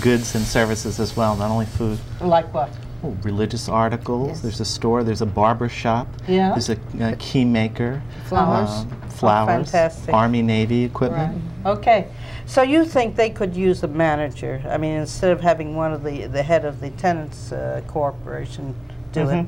goods and services as well, not only food. Like what? Oh, religious articles. Yes. There's a store. There's a barber shop. Yeah. There's a, a key maker. Flowers. um, flowers. fantastic. Army Navy equipment. Right. Okay. So you think they could use a manager? I mean, instead of having one of the the head of the tenants uh, corporation do it.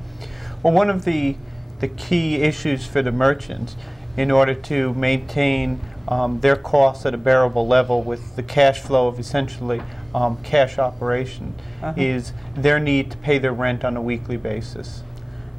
Well, one of the the key issues for the merchants, in order to maintain um, their costs at a bearable level with the cash flow of essentially um, cash operation, Uh-huh. is their need to pay their rent on a weekly basis.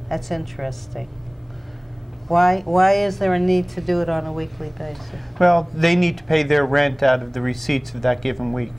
That's interesting. Why why is there a need to do it on a weekly basis? Well, they need to pay their rent out of the receipts of that given week,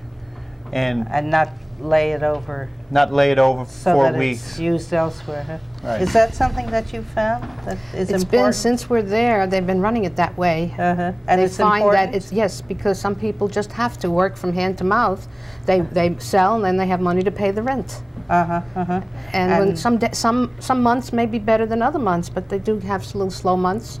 and And not lay it over not lay it over so four that weeks. it's used elsewhere. Huh? Right. Is that something that you found that is It's important? been since we're there. They've been running it that way. uh-huh. And they it's find important. that it's yes because some people just have to work from hand to mouth. They they sell and then they have money to pay the rent. uh-huh, uh-huh. And, when And- some da- some some months may be better than other months, but they do have s- little slow months,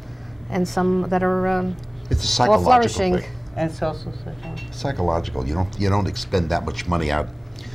and some that are um, It's a psychological flourishing. thing. And social situation. Psychological. You don't you don't expend that much money out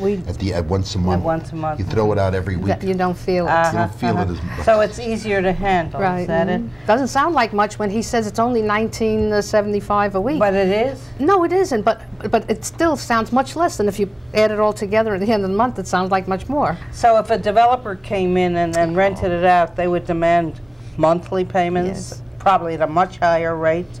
We at the at once a month. once a month. You throw it out every week. that you don't feel it. uh-huh, don't feel it uh-huh. as So it's easier to handle, Right. is that mhm. Doesn't sound like much when he says it's only 1975 a week. But it is? no, it isn't. But but it still sounds much less than if you add it all together at the end of the month. It sounds like much more. So if a developer came in and, and rented it out, they would demand monthly payments, Yes. probably at a much higher rate,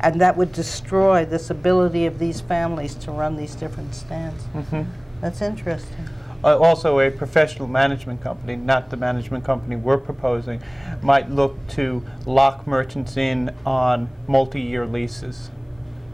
and that would destroy this ability of these families to run these different stands. Mhm. That's interesting. Uh, also, a professional management company, not the management company we're proposing, might look to lock merchants in on multi-year leases,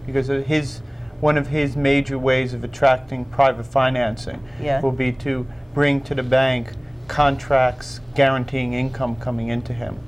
because his one of his major ways of attracting private financing Yeah. will be to bring to the bank contracts guaranteeing income coming into him.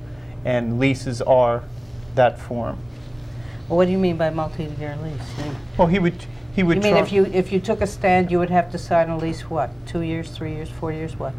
And leases are that form. Well, what do you mean by multi-year lease? Well, he would, he would You mean if you, if you took a stand, you would have to sign a lease, what, two years, three years, four years, what?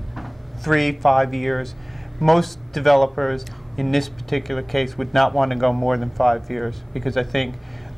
three, five years. Most developers in this particular case would not want to go more than five years because I think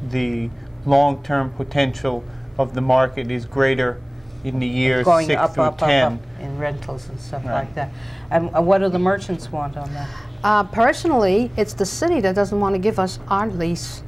the long-term potential of the market is greater in the years Going six up, through up, up, ten. up in rentals and stuff Right. like that. And uh, what do the merchants want on that? Uh, personally, it's the city that doesn't want to give us our lease,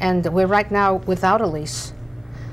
and we're right now without a lease.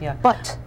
Yeah. But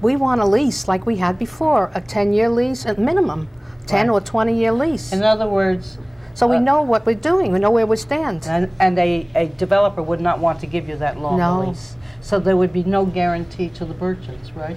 we want a lease like we had before, a 10-year lease at minimum, 10 Right. or 20-year lease. In other words, so we uh, know what we're doing. We know where we stand. and, and a, a developer would not want to give you that long No. lease. So there would be no guarantee to the merchants, right?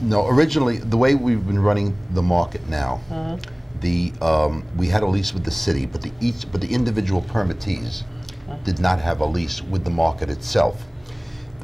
No, originally, the way we've been running the market now, Uh-huh. the, um, we had a lease with the city, but the each, but the individual permittees did not have a lease with the market itself.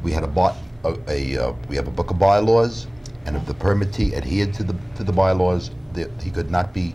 We had a bought, a, a, uh, we have a book of bylaws, and if the permittee adhered to the, to the bylaws, the, he could not be,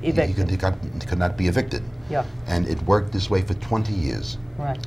he could, Evicted. he could, he could not be evicted. Yeah. And it worked this way for twenty years. Right.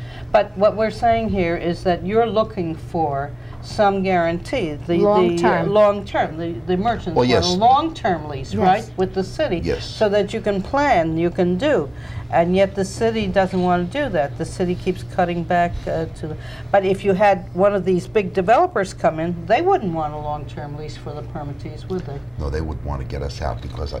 But what we're saying here is that you're looking for some guarantee. The, the, uh, Long-term. long-term, the, the merchants Well, want a long-term lease, Yes. right, with the city? Yes. So that you can plan, you can do. And yet the city doesn't want to do that. The city keeps cutting back uh, to the, but if you had one of these big developers come in, they wouldn't want a long-term lease for the permittees, would they? No, they would want to get us out because I,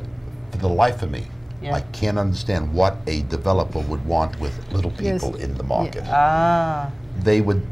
for the life of me, Yeah. I can't understand what a developer would want with little Yes. people in the market. Ah, They would,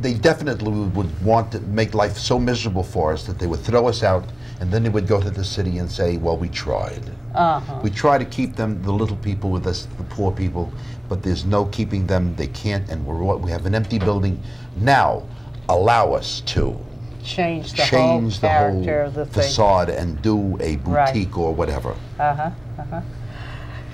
they definitely would want to make life so miserable for us that they would throw us out and then they would go to the city and say, well, we tried. uh-huh. We try to keep them, the little people with us, the poor people, but there's no keeping them. They can't, and we're, we have an empty building. Now, allow us to Change the whole change the whole character of the thing. facade and do a Right. boutique or whatever. Uh-huh, uh-huh.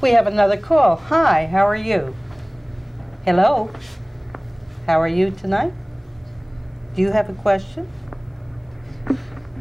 We have another call. Hi, how are you? Hello? How are you tonight? Do you have a question?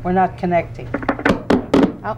We're not connecting. Oh,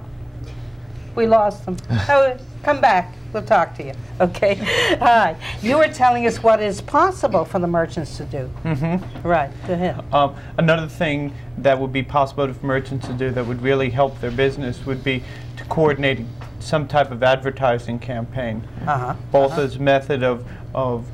we lost them. Oh, come back. We'll talk to you. Okay? Hi. You were telling us what is possible for the merchants to do. Mm-hmm. Right, go ahead. Um, another thing that would be possible for merchants to do that would really help their business would be to coordinate some type of advertising campaign. Uh-huh. Both as method of, of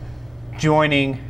joining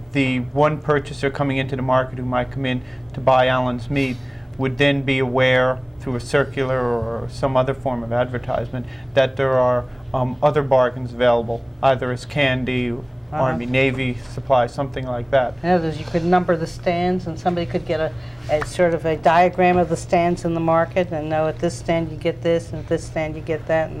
the one purchaser coming into the market who might come in to buy Allen's meat would then be aware through a circular or some other form of advertisement that there are um, other bargains available, either as candy, Army, Navy supplies, something like that. In other words, you could number the stands, and somebody could get a, a sort of a diagram of the stands in the market, and know at this stand you get this, and at this stand you get that, and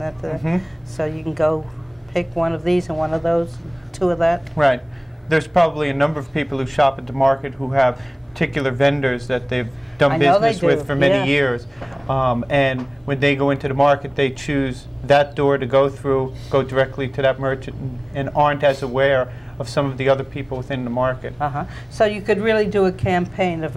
that. that. Mhm. So you can go pick one of these and one of those, two of that. Right. There's probably a number of people who shop at the market who have particular vendors that they've done I know they business with for many yeah. years. Um, and when they go into the market, they choose that door to go through, go directly to that merchant, and, and aren't as aware of some of the other people within the market. Uh-huh. So you could really do a campaign of,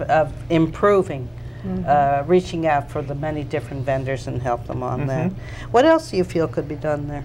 of improving, uh, reaching out for the many different vendors and help them on that. What else do you feel could be done there?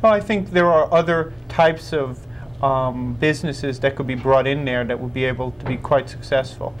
Well, I think there are other types of um, businesses that could be brought in there that would be able to be quite successful.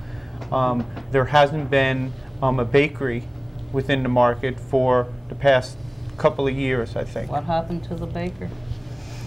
Um, there hasn't been um, a bakery within the market for the past couple of years, I think. What happened to the baker?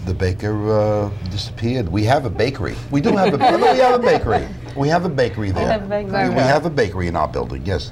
The baker uh, disappeared. We have a bakery. We do have a, no, we have a bakery. We have a bakery there. have a bakery. We, we have a bakery in our building, yes.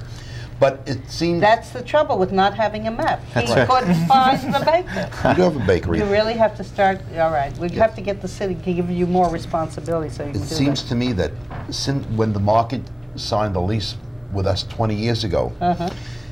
But it seems That's the trouble with not having a map. That's he right. couldn't find the baker. we do have a bakery. You really have to start, all right, we have to get the city to give you more responsibility so you can It seems that. to me that since when the market signed the lease with us 20 years ago, Uh-huh.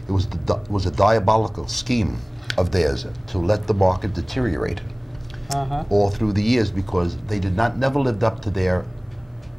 it was the, was a diabolical scheme of theirs to let the market deteriorate Uh-huh. all through the years because they did not never lived up to their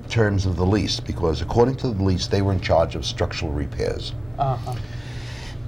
terms of the lease because according to the lease they were in charge of structural repairs. Uh-huh.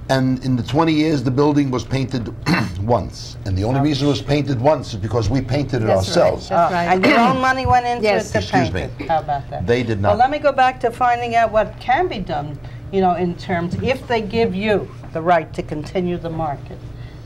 And in the 20 years, the building was painted once. And the only reason it was painted once is because we painted it That's right. ourselves. That's Uh, right. And your own money went into Yes. it to Excuse paint me. it. How about that? They did not. Well, let me go back to finding out what can be done, you know, in terms, if they give you the right to continue the market.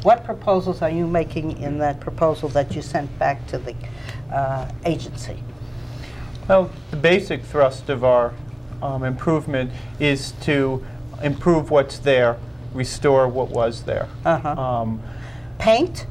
What proposals are you making in that proposal that you sent back to the uh, agency? Well, the basic thrust of our um, improvement is to improve what's there, restore what was there. Uh-huh. Um, Paint?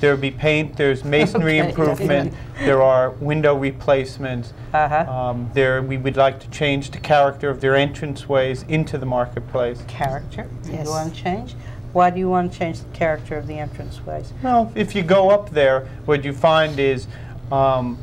There would be paint, there's masonry Okay. improvement, there are window replacements. Uh-huh. Um, There, we would like to change the character of their entranceways into the marketplace. Character? Yes. you want to change? Why do you want to change the character of the entranceways? Well, if you go up there, what you find is um,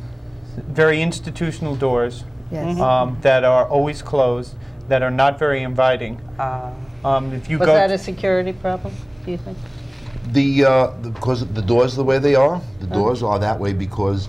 very institutional doors Yes. um, that are always closed, that are not very inviting. Uh, Um, If you Was go, that a security problem, do you think? The, uh, the- because the doors are the way they are, the Uh-huh. doors are that way because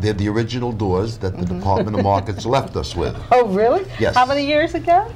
they're the original doors that the Mm-hmm. Department of Markets left us with. Oh, really? Yes. How many years ago?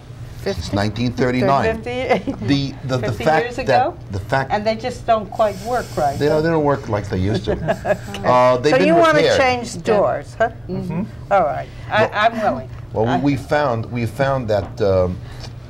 It's 1939. 50, The, the, the 50 fact years that, ago? the fact, And they just don't quite work right. they don't, they don't work like they used to. Uh, So you want to repaired. change doors, huh? Mm-hmm. All right, I, I'm willing. Well, I- we found, we found that um,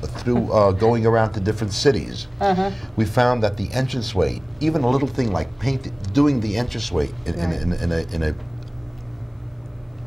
through uh, going around to different cities, Uh-huh. we found that the entranceway, even a little thing like painting, doing the entranceway in, in, in, in, a, in a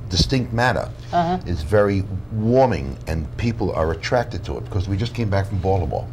distinct manner Uh-huh. is very warming, and people are attracted to it because we just came back from Baltimore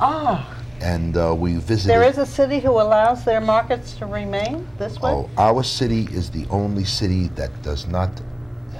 Ah, and uh, we visited. there is a city who allows their markets to remain this way? Oh, our city is the only city that does not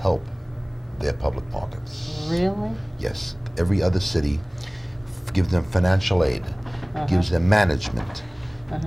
help their public markets. Really? Yes, every other city f- gives them financial aid, Uh-huh. gives them management,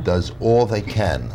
does all they can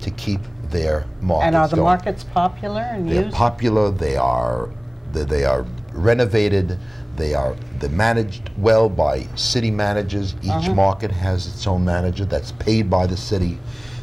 to keep their markets And are the going. markets popular and They're used? popular. They are they, they are renovated. They are they're managed well by city managers. Each Uh-huh. market has its own manager that's paid by the city.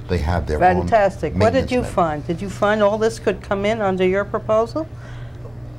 They have their own. Fantastic. What did you man. find? Did you find all this could come in under your proposal?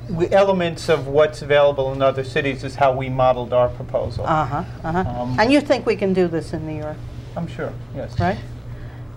We- elements of what's available in other cities is how we modeled our proposal. Uh-huh, uh-huh. Um, And you think we can do this in New York, I'm sure, yes. right?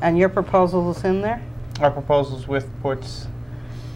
And your proposal is in there Our proposals with ports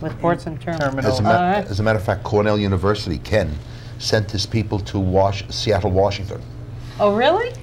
with ports and terminals? terminals. As a, ma- All right. as a matter of fact, Cornell University, Ken, sent his people to Wash, Seattle, Washington. Oh, really?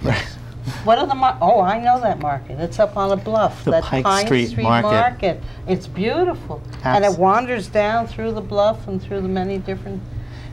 What are the mar- oh, I know that market. It's up on a bluff. The that Pike Pine Street Market. It's beautiful, and it wanders down through the bluff and through the many different.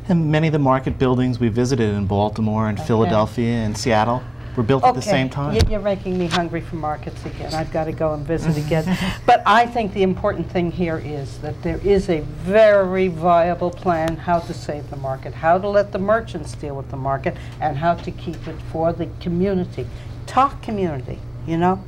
And many of the market buildings we visited in Baltimore and Philadelphia and Seattle were built at the same time. You're making me hungry for markets again. I've got to go and visit again. But I think the important thing here is that there is a very viable plan how to save the market, how to let the merchants deal with the market, and how to keep it for the community. Talk community, you know?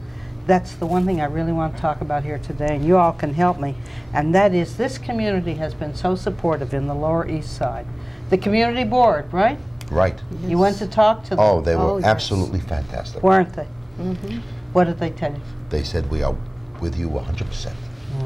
That's the one thing I really want to talk about here today, and you all can help me. And that is this community has been so supportive in the Lower East Side. The community board, right? Right. You went to talk to them? Oh, they were Oh, yes. absolutely fantastic. Weren't they? Mm -hmm. What did they tell you? They said, we are with you 100%.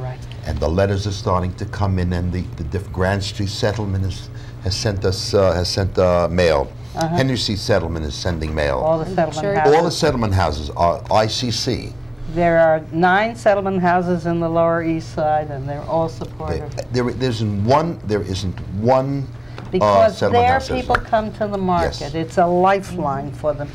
Right. And the letters are starting to come in, and the, the diff- Grand Street Settlement is, has sent us, uh, has sent uh, mail. Henry Street Settlement is sending mail. All the settlement Sure. houses. All the settlement houses are ICC. There are nine settlement houses in the Lower East Side, and they're all They, supportive. there, there isn't one. There isn't one uh, Because uh, settlement their people come to the market. It's a lifeline for them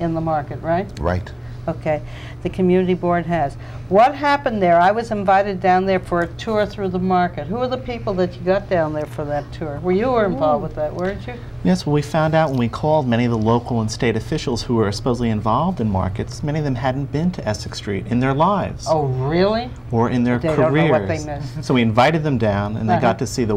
in the market, right? Right. Okay. The community board has. What happened there? I was invited down there for a tour through the market. Who are the people that you got down there for that tour? Well, you were involved with that, weren't you? Yes, well, we found out when we called many of the local and state officials who were supposedly involved in markets, many of them hadn't been to Essex Street in their lives Oh, really? or in their They careers. don't know what they. So we invited them down, and they Uh-huh. got to see the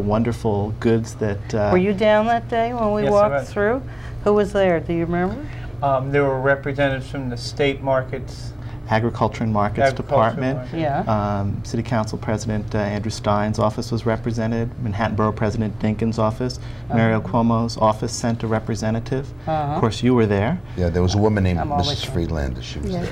wonderful goods that. Uh, Were you down that day when we Yes, walked through? Who was there? Do you remember? Um, There were representatives from the state markets. Agriculture and Markets Agriculture Department. market. Yeah. Um, City Council President uh, Andrew Stein's office was represented. Manhattan Borough President Dinkins' office. Mario Cuomo's office sent a representative. Uh-huh. Of course, you were there. Yeah, there was a woman named I'm Mrs. there. Friedlander. She was Yeah.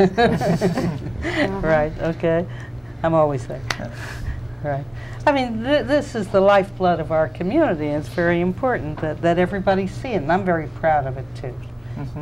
there. Right, okay. I'm always there. Right. I mean, th- this is the lifeblood of our community, and it's very important that, that everybody see it, and I'm very proud of it, too.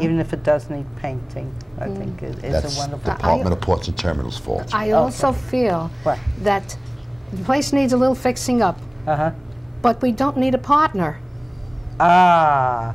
Even if it does need painting. I think it, it's That's a the wonderful. Department of Ports and Terminals' fault. I also feel What? that the place needs a little fixing up, Uh huh. but we don't need a partner. Ah,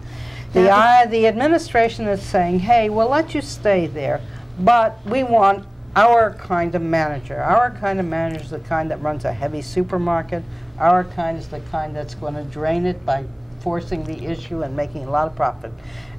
the I, the administration is saying, hey, we'll let you stay there, but we want our kind of manager. Our kind of manager is the kind that runs a heavy supermarket. Our kind is the kind that's going to drain it by forcing the issue and making a lot of profit.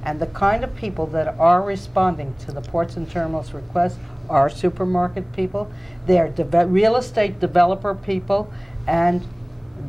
And the kind of people that are responding to the ports and terminals requests are supermarket people, they're deve- real estate developer people, and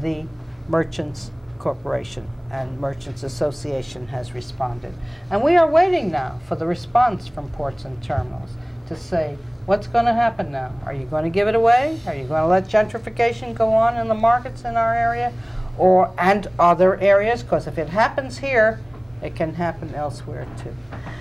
the Merchants Corporation and Merchants Association has responded. And we are waiting now for the response from ports and terminals to say, what's going to happen now? Are you going to give it away? Are you going to let gentrification go on in the markets in our area or and other areas? Because if it happens here, it can happen elsewhere too.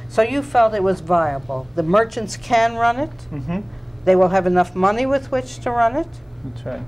So you felt it was viable. The merchants can run it. hmm They will have enough money with which to run it. That's right.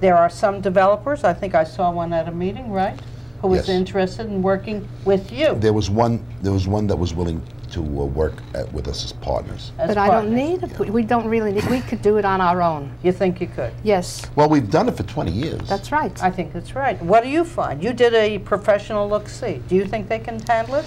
There are some developers, I think I saw one at a meeting, right? Who was Yes. interested in working with you. There was one. There was one that was willing to uh, work at, with us as partners. as but I don't partners. need it. We don't really need. We could do it on our own. You think you could? Yes, Well, we've done it for 20 years. that's right. I think that's right. What do you find? You did a professional look-see. Do you think they can handle it?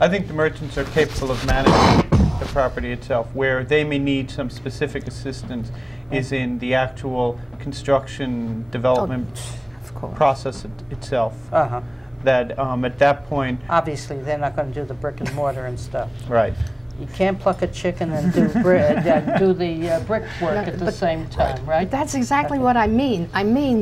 I think the merchants are capable of managing the property itself. Where they may need some specific assistance is in the actual construction development of course. process it- itself. Uh-huh. That um, at that point, Obviously, they're not going to do the brick and mortar and stuff. right. You can't pluck a chicken and do, bri- uh, do the uh, brickwork at the but- same time, right? That's exactly what I mean. I mean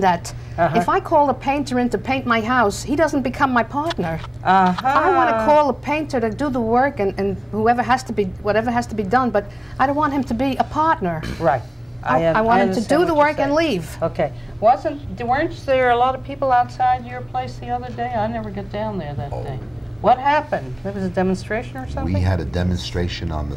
that Uh-huh. if I call a painter in to paint my house, he doesn't become my partner. Uh-huh. I want to call a painter to do the work and, and whoever has to be, whatever has to be done, but I don't want him to be a partner. Right. I, un- I want him to do the work and leave. Okay. Wasn't, weren't there a lot of people outside your place the other day? I never got down there that oh. day. What happened? There was a demonstration or something? We had a demonstration on the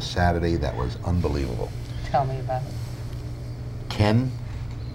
Saturday that was unbelievable. Tell me about it. Ken,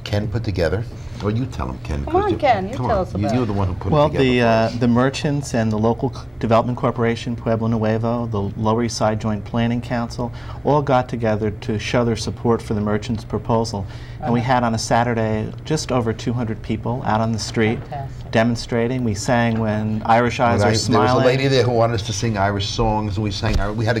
Ken put together. Or you tell them, Ken. Come 'cause on, you- Ken, you come tell on, us you- about You're the one who put Well, it together. Well, the uh, the merchants and the local c- development corporation, Pueblo Nuevo, the Lower East Side Joint Planning Council, all got together to show their support for the merchants' proposal. And we Uh-huh. had on a Saturday just over 200 people out on the street Fantastic. demonstrating. We sang when Irish Eyes Well, Are I- Smiling. There was a lady there who wanted us to sing Irish songs, and we sang. We had a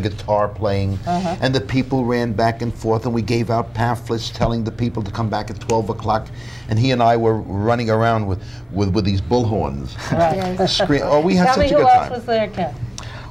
guitar playing, Uh-huh. and the people ran back and forth, and we gave out pamphlets telling the people to come back at 12 o'clock. And he and I were running around with with, with these bullhorns. Right. Scream. Oh, we had Tell such me a who good else time. was there, Ken?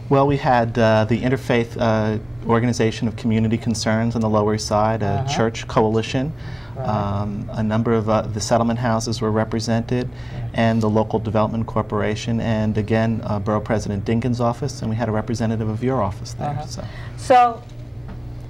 Well, we had uh, the Interfaith uh, Organization of Community Concerns on the Lower East Side, a Uh-huh. church coalition. Um, a number of uh, the settlement houses were represented, and the local development corporation, and again, uh, Borough President Dinkins' office, and we had a representative of your office there. Uh-huh. So. So,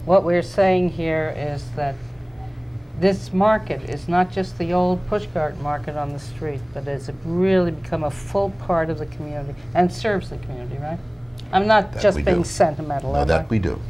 what we're saying here is that this market is not just the old pushcart market on the street, but it's really become a full part of the community and serves the community, right? I'm not That just being do. sentimental, No, am that I? we do.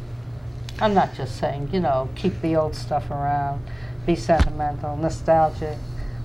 I'm not just saying, you know, keep the old stuff around, be sentimental, nostalgic,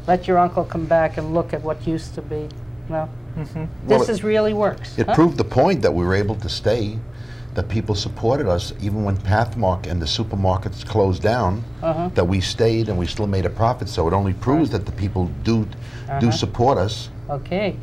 let your uncle come back and look at what used to be. No? hmm Well, This it- is really works. It huh? proved the point that we were able to stay, that people supported us even when Pathmark and the supermarkets closed down. Uh-huh. That we stayed and we still made a profit. So it only proves that the people do do Uh-huh. support us. Okay.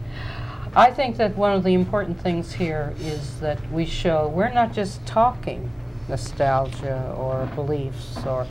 I think that one of the important things here is that we show we're not just talking nostalgia or beliefs or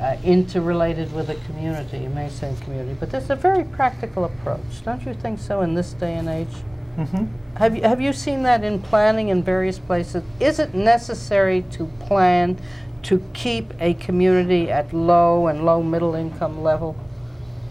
uh, interrelated with the community, you may say community, but this is a very practical approach. Don't you think so in this day and age? Hmm Have you, have you seen that in planning in various places? Is it necessary to plan to keep a community at low and low middle income level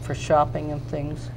for shopping and things?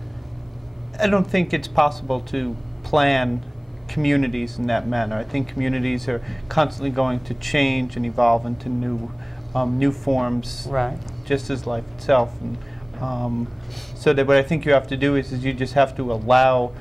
I don't think it's possible to plan communities in that manner. I think communities are constantly going to change and evolve into new, um, new forms, Right. just as life itself. And, um, so that what I think you have to do is, is you just have to allow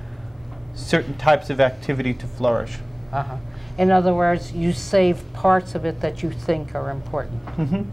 certain types of activity to flourish. Uh-huh. In other words, you save parts of it that you think are important. Mm -hmm.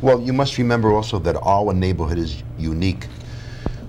Well, you must remember also that our neighborhood is unique.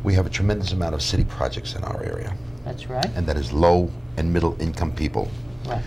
We have a tremendous amount of city projects in our area, That's right. and that is low and middle income people. Right.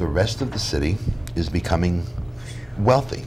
the rest of the city is becoming wealthy.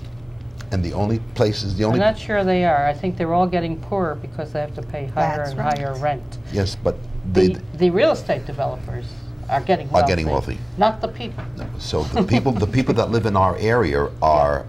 And the only places, the only. I'm not sure they are. I think they're all getting poorer because they have to pay higher That's and right. higher rent. yes, but they, The, the real estate developers are getting Are wealthy. getting wealthy. Not the people. so the people, the people that live in our area are,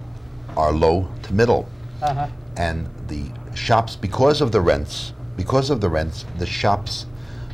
are low to middle. Uh-huh. and the shops because of the rents because of the rents the shops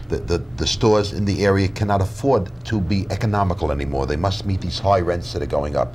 the, the, the stores in the area cannot afford to be economical anymore they must meet these high rents that are going up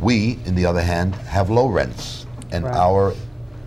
we in the other hand have low rents and Right. our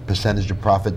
percentage of profit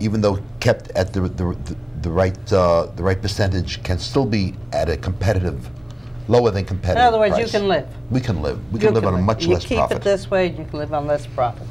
even though kept at the, the, the, the right uh, the right percentage can still be at a competitive lower than competitive. In other words, you can live. we can live we You can live on a much you less keep profit it this way, you can live on less profit.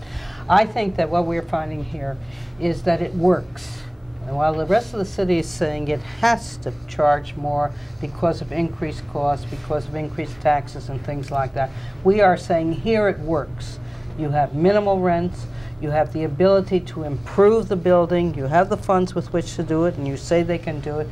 I think that what we're finding here is that it works. And while the rest of the city is saying it has to charge more because of increased costs, because of increased taxes and things like that, we are saying here it works. You have minimal rents, you have the ability to improve the building, you have the funds with which to do it, and you say they can do it.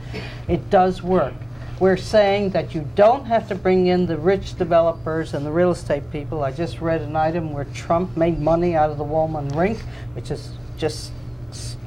It does work. We're saying that you don't have to bring in the rich developers and the real estate people. I just read an item where Trump made money out of the Wollman Rink, which is just,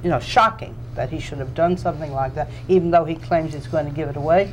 you know, shocking that he should have done something like that, even though he claims he's going to give it away.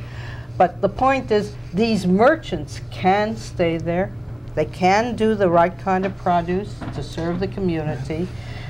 But the point is, these merchants can stay there. They can do the right kind of produce to serve the community.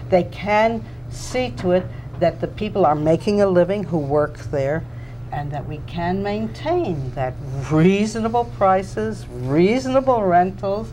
They can see to it that the people are making a living who work there and that we can maintain that reasonable prices, reasonable rentals,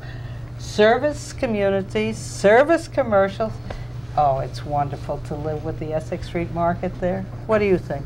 service communities, service commercials. Oh, it's wonderful to live with the Essex Street Market there. What do you think?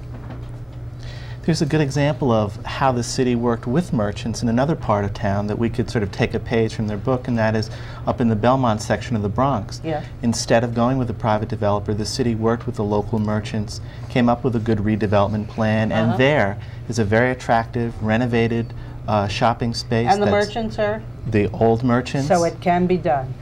There's a good example of how the city worked with merchants in another part of town that we could sort of take a page from their book, and that is up in the Belmont section of the Bronx. Yeah. Instead of going with a private developer, the city worked with the local merchants, came up with a good redevelopment plan, Uh-huh. and there is a very attractive, renovated uh, shopping space. And the merchants are? The old merchants. So it can be done.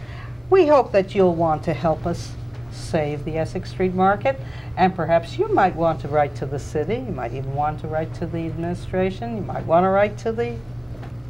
We hope that you'll want to help us save the Essex Street Market, and perhaps you might want to write to the city, you might even want to write to the administration, you might want to write to the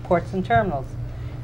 ports and terminals.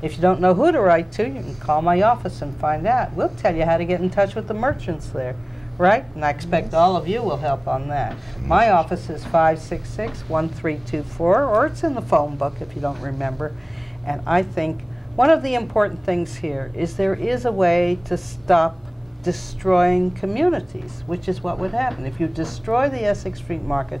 If you don't know who to write to, you can call my office and find out. We'll tell you how to get in touch with the merchants there, right? And I expect all of you will help on that. My office is 566-1324, or it's in the phone book if you don't remember. And I think one of the important things here is there is a way to stop destroying communities, which is what would happen. If you destroy the Essex Street Market,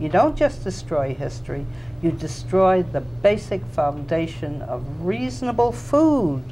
you don't just destroy history, you destroy the basic foundation of reasonable food,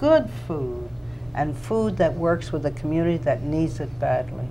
good food, and food that works with a community that needs it badly.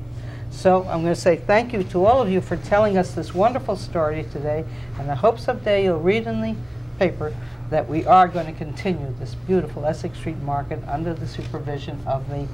So I'm going to say thank you to all of you for telling us this wonderful story today, and I hope someday you'll read in the paper that we are going to continue this beautiful Essex Street Market under the supervision of the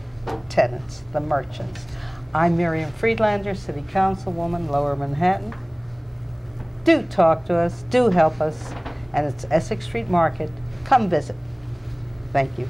tenants, the merchants. I'm Miriam Friedlander, City Councilwoman, Lower Manhattan. Do talk to us, do help us, and it's Essex Street Market. Come visit. Thank you.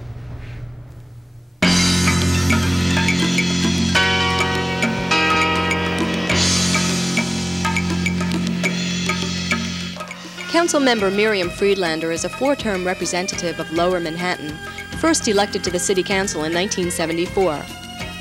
Councilmember Miriam Friedlander is a four-term representative of Lower Manhattan, first elected to the City Council in 1974.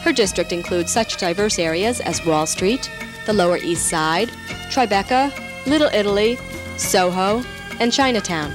Her district includes such diverse areas as Wall Street, the Lower East Side, Tribeca, Little Italy, Soho, and Chinatown.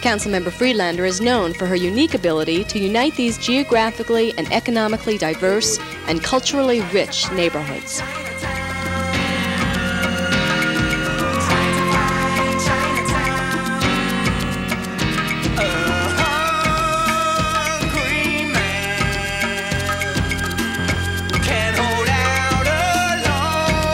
Councilmember Friedlander is known for her unique ability to unite these geographically and economically diverse and culturally rich neighborhoods.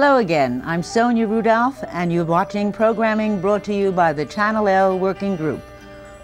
Hello again. I'm Sonia Rudolph, and you're watching programming brought to you by the Channel L Working Group,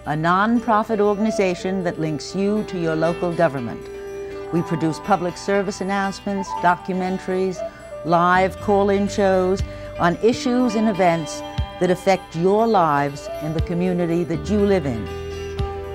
a non-profit organization that links you to your local government. We produce public service announcements, documentaries, live call-in shows on issues and events that affect your lives in the community that you live in.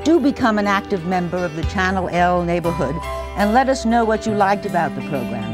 Do become an active member of the Channel L neighborhood and let us know what you liked about the programming,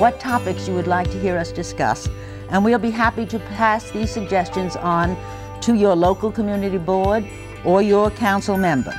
what topics you would like to hear us discuss, and we'll be happy to pass these suggestions on to your local community board or your council member.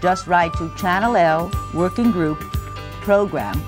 Just write to Channel L Working Group Program,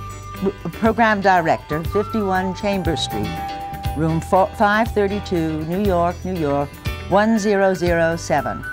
Program Director, 51 Chambers Street, room 532, New York, New York, 1007.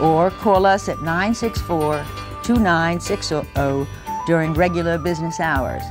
Or call us at 964 2960 during regular business hours.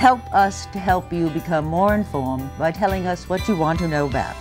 Help us to help you become more informed by telling us what you want to know about.